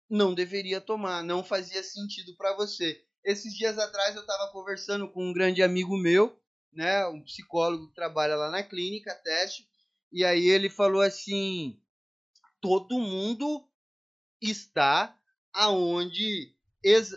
não deveria tomar, não fazia sentido para você. Esses dias atrás eu estava conversando com um grande amigo meu, né, um psicólogo que trabalha lá na clínica, teste, e aí ele falou assim: todo mundo está aonde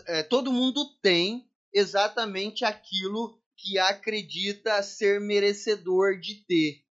é, todo mundo tem exatamente aquilo que acredita ser merecedor de ter.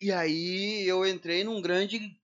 E aí eu entrei num grande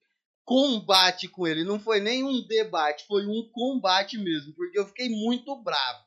combate com ele. Não foi nem um debate, foi um combate mesmo, porque eu fiquei muito bravo.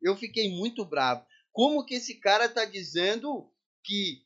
Eu fiquei muito bravo. Como que esse cara tá dizendo que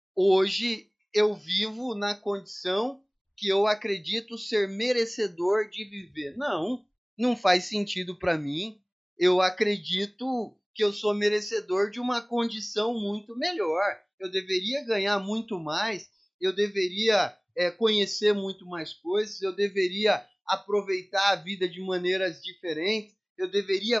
hoje eu vivo na condição que eu acredito ser merecedor de viver? Não, não faz sentido para mim. Eu acredito que eu sou merecedor de uma condição muito melhor. Eu deveria ganhar muito mais, eu deveria é, conhecer muito mais coisas, eu deveria aproveitar a vida de maneiras diferentes, eu deveria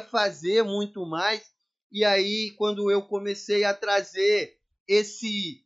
fazer muito mais. E aí, quando eu comecei a trazer esse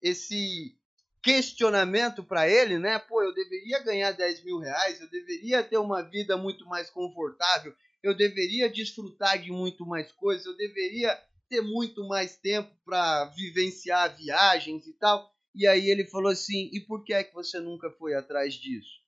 esse questionamento para ele, né? Pô, eu deveria ganhar 10 mil reais, eu deveria ter uma vida muito mais confortável, eu deveria desfrutar de muito mais coisas, eu deveria ter muito mais tempo para vivenciar viagens e tal. E aí ele falou assim: e por que é que você nunca foi atrás disso?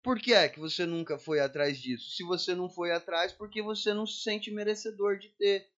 Por que é que você nunca foi atrás disso? Se você não foi atrás, porque você não se sente merecedor de ter.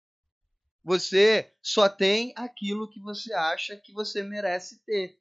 Você só tem aquilo que você acha que você merece ter.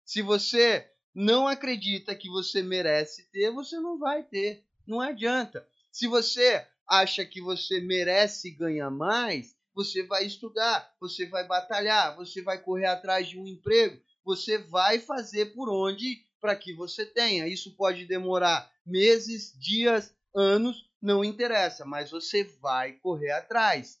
Se você não acredita que você merece ter, você não vai ter. Não adianta. Se você acha que você merece ganhar mais, você vai estudar, você vai batalhar, você vai correr atrás de um emprego, você vai fazer por onde para que você tenha. Isso pode demorar meses, dias, anos, não interessa, mas você vai correr atrás.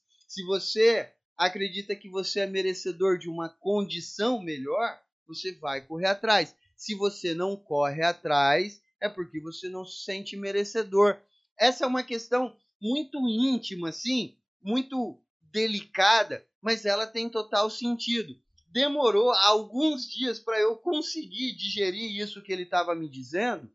Se você acredita que você é merecedor de uma condição melhor, você vai correr atrás. Se você não corre atrás, é porque você não se sente merecedor. Essa é uma questão muito íntima, assim, muito delicada, mas ela tem total sentido. Demorou alguns dias para eu conseguir digerir isso que ele estava me dizendo,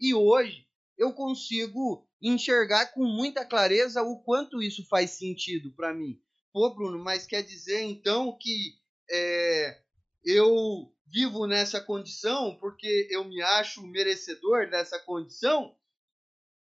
e hoje eu consigo enxergar com muita clareza o quanto isso faz sentido para mim. Pô, Bruno, mas quer dizer então que é, eu vivo nessa condição porque eu me acho merecedor dessa condição?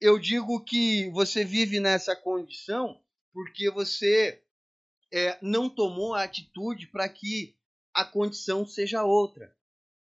Eu digo que você vive nessa condição porque você é, não tomou a atitude para que a condição seja outra.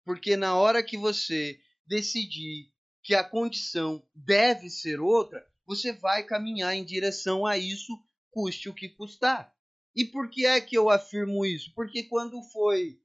Porque na hora que você decidir que a condição deve ser outra, você vai caminhar em direção a isso, custe o que custar. E por que é que eu afirmo isso? Porque quando foi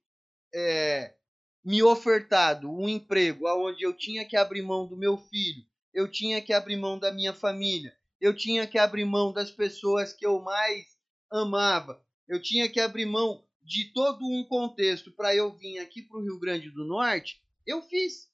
é, me ofertado um emprego onde eu tinha que abrir mão do meu filho, eu tinha que abrir mão da minha família, eu tinha que abrir mão das pessoas que eu mais amava. Eu tinha que abrir mão de todo um contexto para eu vir aqui para o Rio Grande do Norte. Eu fiz.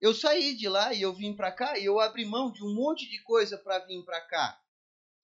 eu saí de lá e eu vim para cá e eu abri mão de um monte de coisa para vir para cá.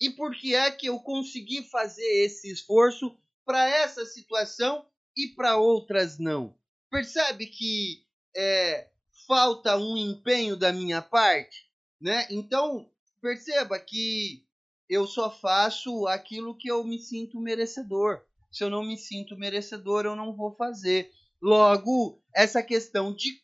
E por que é que eu consegui fazer esse esforço para essa situação e para outras não? Percebe que é, falta um empenho da minha parte, né? Então perceba que eu só faço aquilo que eu me sinto merecedor. Se eu não me sinto merecedor, eu não vou fazer. Logo, essa questão de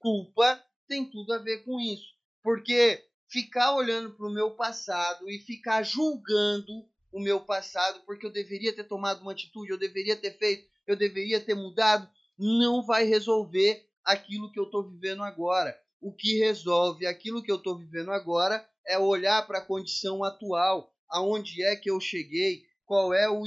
culpa tem tudo a ver com isso. Porque ficar olhando para o meu passado e ficar julgando o meu passado, porque eu deveria ter tomado uma atitude, eu deveria ter feito, eu deveria ter mudado, não vai resolver aquilo que eu estou vivendo agora. O que resolve aquilo que eu estou vivendo agora é olhar para a condição atual, aonde é que eu cheguei, qual é o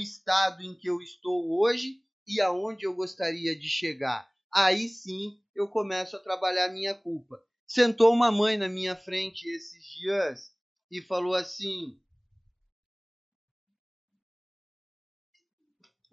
estado em que eu estou hoje e aonde eu gostaria de chegar. Aí sim eu começo a trabalhar minha culpa. Sentou uma mãe na minha frente esses dias e falou assim: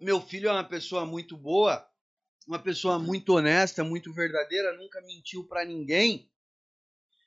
Meu filho é uma pessoa muito boa, uma pessoa muito honesta, muito verdadeira, nunca mentiu para ninguém.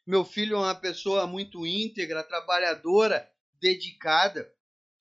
Meu filho é uma pessoa muito íntegra, trabalhadora, dedicada.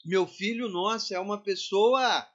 Meu filho, nossa, é uma pessoa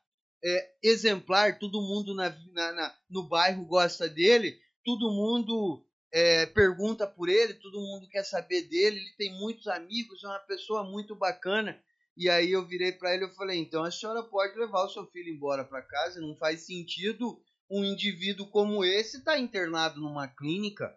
é, exemplar, todo mundo na, na, na, no bairro gosta dele, todo mundo é, pergunta por ele, todo mundo quer saber dele, ele tem muitos amigos, é uma pessoa muito bacana. E aí eu virei para ele e falei: então a senhora pode levar o seu filho embora para casa, não faz sentido um indivíduo como esse estar tá internado numa clínica.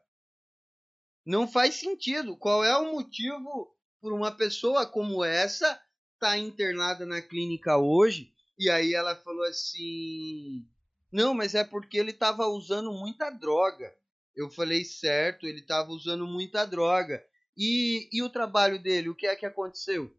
Não faz sentido. Qual é o motivo por uma pessoa como essa tá internada na clínica hoje? E aí ela falou assim: Não, mas é porque ele estava usando muita droga. Eu falei: Certo, ele estava usando muita droga. E, e o trabalho dele, o que é que aconteceu?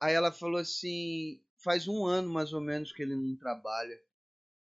Aí ela falou assim: Faz um ano mais ou menos que ele não trabalha.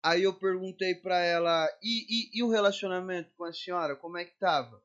Aí eu perguntei para ela: e, e, e o relacionamento com a senhora, como é que tava?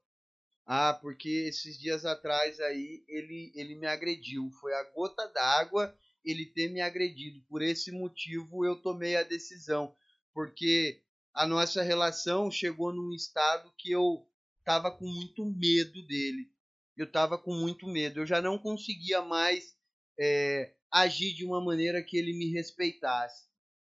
Ah, porque esses dias atrás aí ele, ele me agrediu. Foi a gota d'água ele ter me agredido. Por esse motivo eu tomei a decisão. Porque a nossa relação chegou num estado que eu estava com muito medo dele. Eu estava com muito medo. Eu já não conseguia mais é, agir de uma maneira que ele me respeitasse.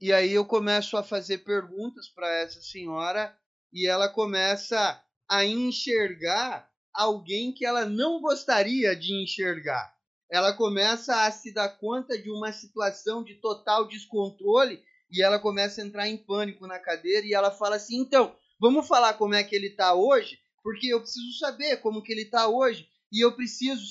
E aí eu começo a fazer perguntas para essa senhora e ela começa a enxergar alguém que ela não gostaria de enxergar. Ela começa a se dar conta de uma situação de total descontrole e ela começa a entrar em pânico na cadeira e ela fala assim: "Então, vamos falar como é que ele está hoje, porque eu preciso saber como que ele está hoje e eu preciso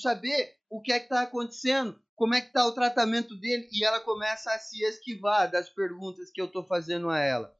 saber o que é que está acontecendo, como é que está o tratamento dele e ela começa a se esquivar das perguntas que eu estou fazendo a ela.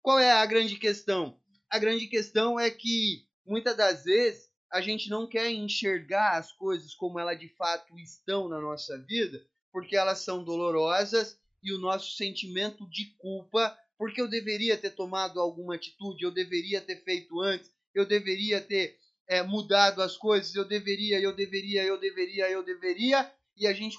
Qual é a grande questão? A grande questão é que muitas das vezes a gente não quer enxergar as coisas como elas de fato estão na nossa vida, porque elas são dolorosas e o nosso sentimento de culpa, porque eu deveria ter tomado alguma atitude, eu deveria ter feito antes, eu deveria ter é, mudado as coisas, eu deveria, eu deveria, eu deveria, eu deveria, e a gente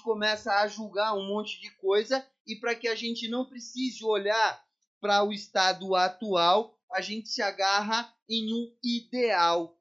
começa a julgar um monte de coisa, e para que a gente não precise olhar para o estado atual, a gente se agarra em um ideal,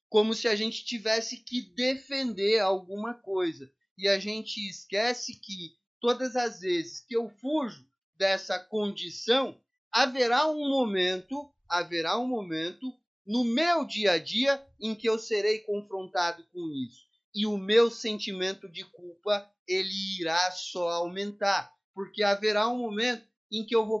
como se a gente tivesse que defender alguma coisa. E a gente esquece que todas as vezes que eu fujo dessa condição, haverá um momento, haverá um momento no meu dia a dia em que eu serei confrontado com isso. E o meu sentimento de culpa, ele irá só aumentar, porque haverá um momento em que eu vou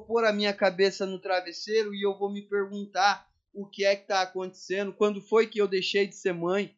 pôr a minha cabeça no travesseiro e eu vou me perguntar o que é que está acontecendo, quando foi que eu deixei de ser mãe,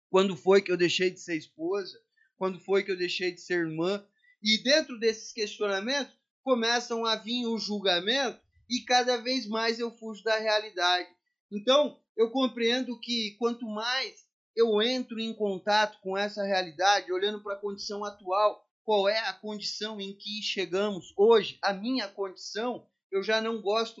quando foi que eu deixei de ser esposa, quando foi que eu deixei de ser irmã. E dentro desses questionamentos começam a vir o julgamento e cada vez mais eu fujo da realidade. Então, eu compreendo que quanto mais eu entro em contato com essa realidade, olhando para a condição atual, qual é a condição em que chegamos hoje, a minha condição, eu já não gosto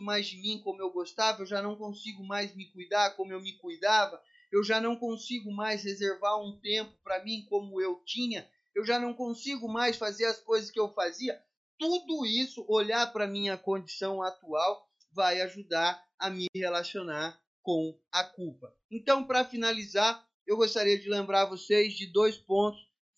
mais de mim como eu gostava, eu já não consigo mais me cuidar como eu me cuidava, eu já não consigo mais reservar um tempo para mim como eu tinha, eu já não consigo mais fazer as coisas que eu fazia. Tudo isso, olhar para minha condição atual, vai ajudar a me relacionar com a culpa. Então, para finalizar, eu gostaria de lembrar vocês de dois pontos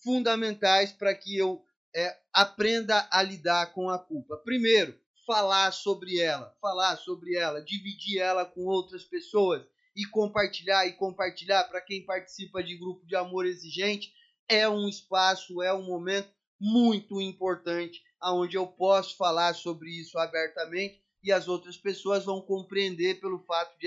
fundamentais para que eu é, aprenda a lidar com a culpa. Primeiro, falar sobre ela, falar sobre ela, dividir ela com outras pessoas e compartilhar e compartilhar para quem participa de grupo de amor exigente é um espaço, é um momento muito importante aonde eu posso falar sobre isso abertamente e as outras pessoas vão compreender pelo fato de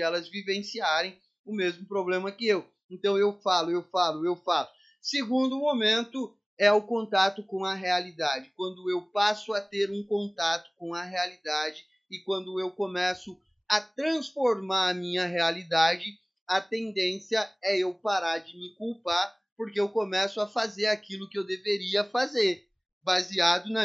elas vivenciarem o mesmo problema que eu. Então eu falo, eu falo, eu falo. Segundo momento é o contato com a realidade. Quando eu passo a ter um contato com a realidade e quando eu começo a transformar a minha realidade, a tendência é eu parar de me culpar porque eu começo a fazer aquilo que eu deveria fazer, baseado na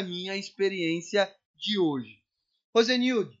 minha experiência de hoje. Rosenilde,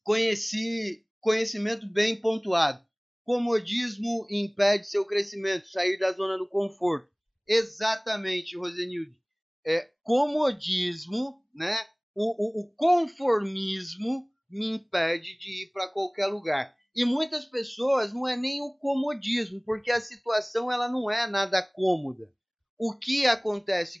conheci conhecimento bem pontuado. Comodismo impede seu crescimento, sair da zona do conforto. Exatamente, Rosenilde. É, comodismo, né? O, o, o conformismo me impede de ir para qualquer lugar. E muitas pessoas não é nem o comodismo, porque a situação ela não é nada cômoda. O que acontece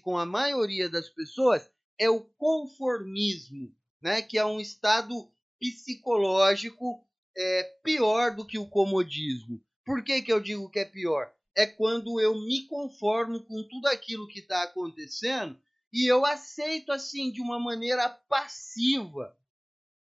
com a maioria das pessoas é o conformismo, né? Que é um estado psicológico é, pior do que o comodismo. Por que, que eu digo que é pior? É quando eu me conformo com tudo aquilo que está acontecendo e eu aceito assim de uma maneira passiva.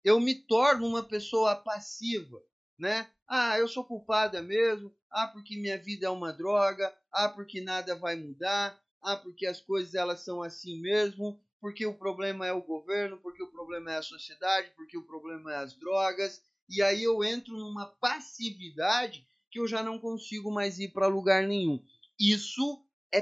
Eu me torno uma pessoa passiva né? Ah, eu sou culpada mesmo. Ah, porque minha vida é uma droga. Ah, porque nada vai mudar. Ah, porque as coisas elas são assim mesmo. Porque o problema é o governo, porque o problema é a sociedade, porque o problema é as drogas. E aí eu entro numa passividade que eu já não consigo mais ir para lugar nenhum. Isso é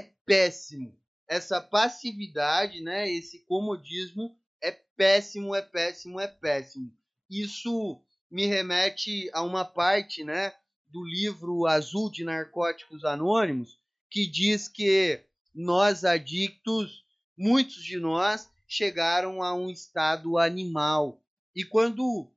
péssimo. Essa passividade, né, esse comodismo é péssimo, é péssimo, é péssimo. Isso me remete a uma parte né, do livro Azul de Narcóticos Anônimos, que diz que nós adictos, muitos de nós, chegaram a um estado animal. E quando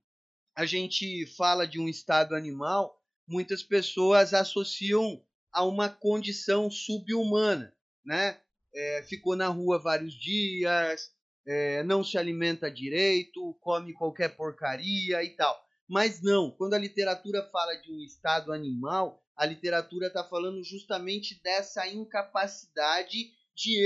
a gente fala de um estado animal, muitas pessoas associam a uma condição subhumana, né? É, ficou na rua vários dias, é, não se alimenta direito, come qualquer porcaria e tal. Mas não, quando a literatura fala de um estado animal, a literatura está falando justamente dessa incapacidade de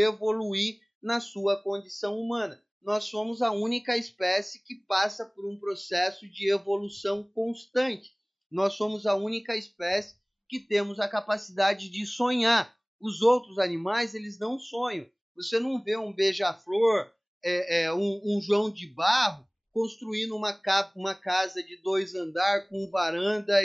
evoluir na sua condição humana. Nós somos a única espécie que passa por um processo de evolução constante. Nós somos a única espécie que temos a capacidade de sonhar. Os outros animais, eles não sonham. Você não vê um beija-flor, é, é, um, um João de Barro, construindo uma, uma casa de dois andares com varanda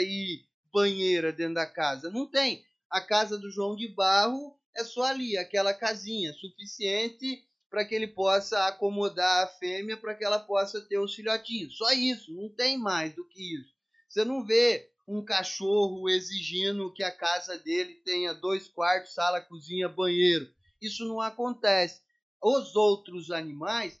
e banheira dentro da casa. Não tem. A casa do João de Barro é só ali, aquela casinha, suficiente para que ele possa acomodar a fêmea para que ela possa ter os filhotinhos. Só isso, não tem mais do que isso. Você não vê um cachorro exigindo que a casa dele tenha dois quartos, sala, cozinha, banheiro. Isso não acontece. Os outros animais,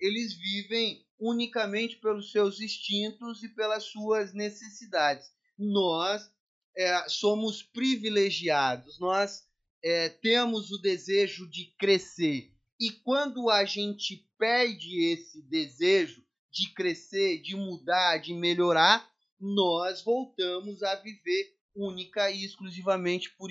eles vivem unicamente pelos seus instintos e pelas suas necessidades. Nós é, somos privilegiados, nós é, temos o desejo de crescer. E quando a gente perde esse desejo de crescer, de mudar, de melhorar, nós voltamos a viver única e exclusivamente por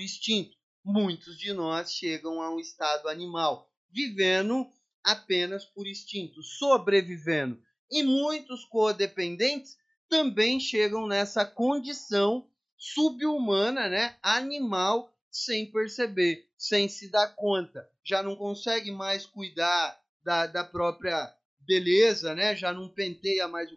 instinto. Muitos de nós chegam a um estado animal, vivendo apenas por instinto, sobrevivendo. E muitos codependentes também chegam nessa condição subhumana, né, animal, sem perceber, sem se dar conta. Já não consegue mais cuidar da, da própria beleza, né? Já não penteia mais o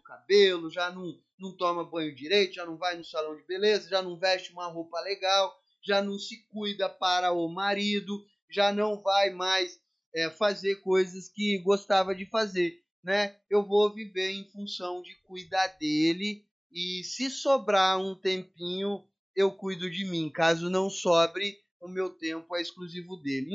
cabelo, já não, não toma banho direito, já não vai no salão de beleza, já não veste uma roupa legal, já não se cuida para o marido, já não vai mais é, fazer coisas que gostava de fazer, né? Eu vou viver em função de cuidar dele e se sobrar um tempinho eu cuido de mim. Caso não sobre, o meu tempo é exclusivo dele.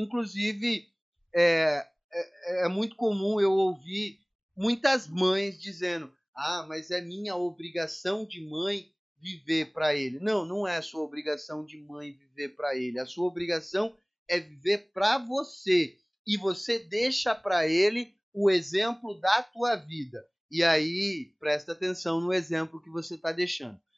Inclusive é, é, é muito comum eu ouvir muitas mães dizendo: ah, mas é minha obrigação de mãe viver para ele. Não, não é a sua obrigação de mãe viver para ele. A sua obrigação é viver para você e você deixa para ele o exemplo da tua vida. E aí, presta atenção no exemplo que você está deixando.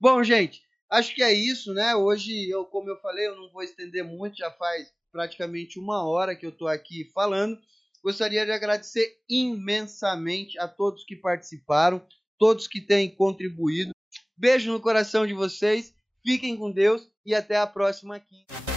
Bom, gente, acho que é isso, né? Hoje, eu, como eu falei, eu não vou estender muito, já faz praticamente uma hora que eu estou aqui falando. Gostaria de agradecer imensamente a todos que participaram, todos que têm contribuído. Beijo no coração de vocês, fiquem com Deus e até a próxima quinta.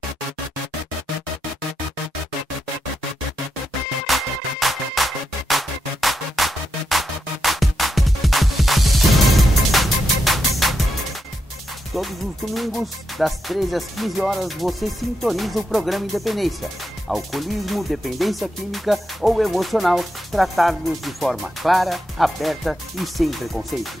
Domingos, das 13 às 15 horas, você sintoniza o programa Independência. Alcoolismo, dependência química ou emocional, tratados de forma clara, aberta e sem preconceitos.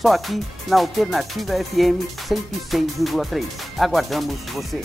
Só aqui na Alternativa FM 106,3. Aguardamos você.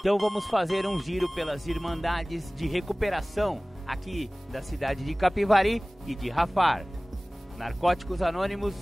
Então vamos fazer um giro pelas Irmandades de Recuperação aqui da cidade de Capivari e de Rafar. Narcóticos Anônimos,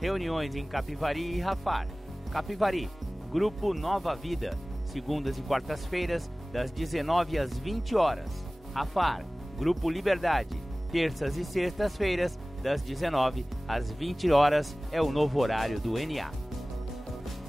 reuniões em Capivari e Rafar. Capivari, Grupo Nova Vida, segundas e quartas-feiras, das 19 às 20 horas. Rafar, Grupo Liberdade, terças e sextas-feiras, das 19 às 20 horas, é o novo horário do NA.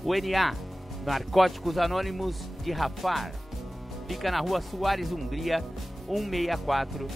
O NA, Narcóticos Anônimos de Rafar, fica na rua Soares Hungria, 164,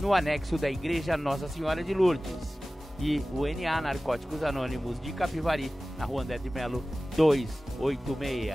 no anexo da Igreja Nossa Senhora de Lourdes. E o NA Narcóticos Anônimos de Capivari, na rua André de Melo 286.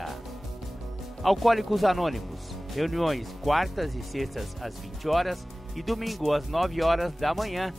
Alcoólicos Anônimos, reuniões quartas e sextas às 20 horas e domingo às 9 horas da manhã,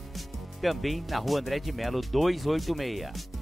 também na rua André de Melo 286.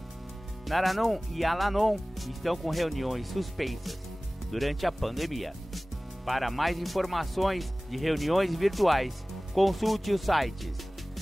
Naranon e Alanon estão com reuniões suspensas durante a pandemia. Para mais informações de reuniões virtuais, consulte os sites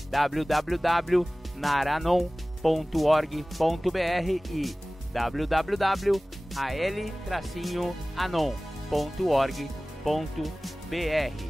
www.naranon.org.br e www.al-anon.org.br.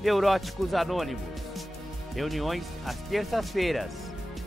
Neuróticos Anônimos. Reuniões às terças-feiras,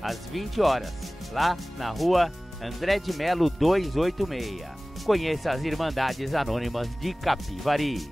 às 20 horas, lá na rua André de Melo 286. Conheça as Irmandades Anônimas de Capivari.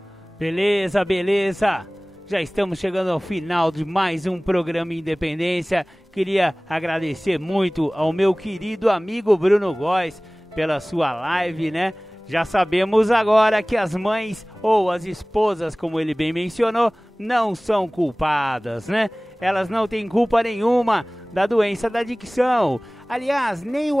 Beleza, beleza. Já estamos chegando ao final de mais um programa Independência. Queria agradecer muito ao meu querido amigo Bruno Góes pela sua live, né? Já sabemos agora que as mães ou as esposas, como ele bem mencionou, não são culpadas, né? Elas não têm culpa nenhuma da doença da adicção. Aliás, nem o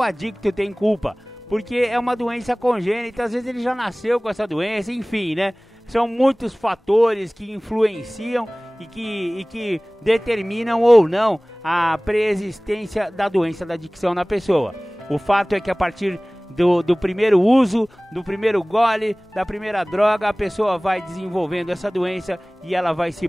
adicto tem culpa, porque é uma doença congênita, às vezes ele já nasceu com essa doença, enfim, né? São muitos fatores que influenciam e que, e que determinam ou não a preexistência da doença da adicção na pessoa. O fato é que a partir do, do, primeiro uso, do primeiro gole, da primeira droga, a pessoa vai desenvolvendo essa doença e ela vai se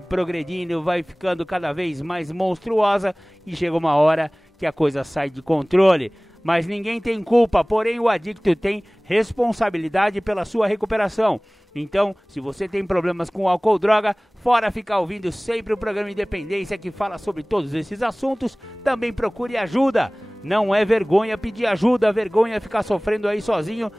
progredindo, vai ficando cada vez mais monstruosa e chega uma hora que a coisa sai de controle. Mas ninguém tem culpa, porém o adicto tem responsabilidade pela sua recuperação. Então, se você tem problemas com álcool ou droga, fora ficar ouvindo sempre o programa Independência que fala sobre todos esses assuntos, também procure ajuda. Não é vergonha pedir ajuda, vergonha ficar sofrendo aí sozinho,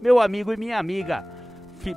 meu amigo e minha amiga.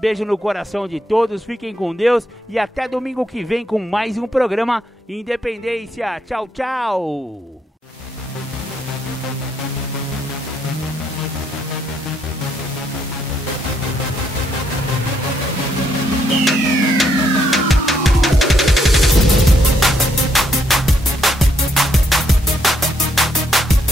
Beijo no coração de todos, fiquem com Deus e até domingo que vem com mais um programa Independência. Tchau, tchau!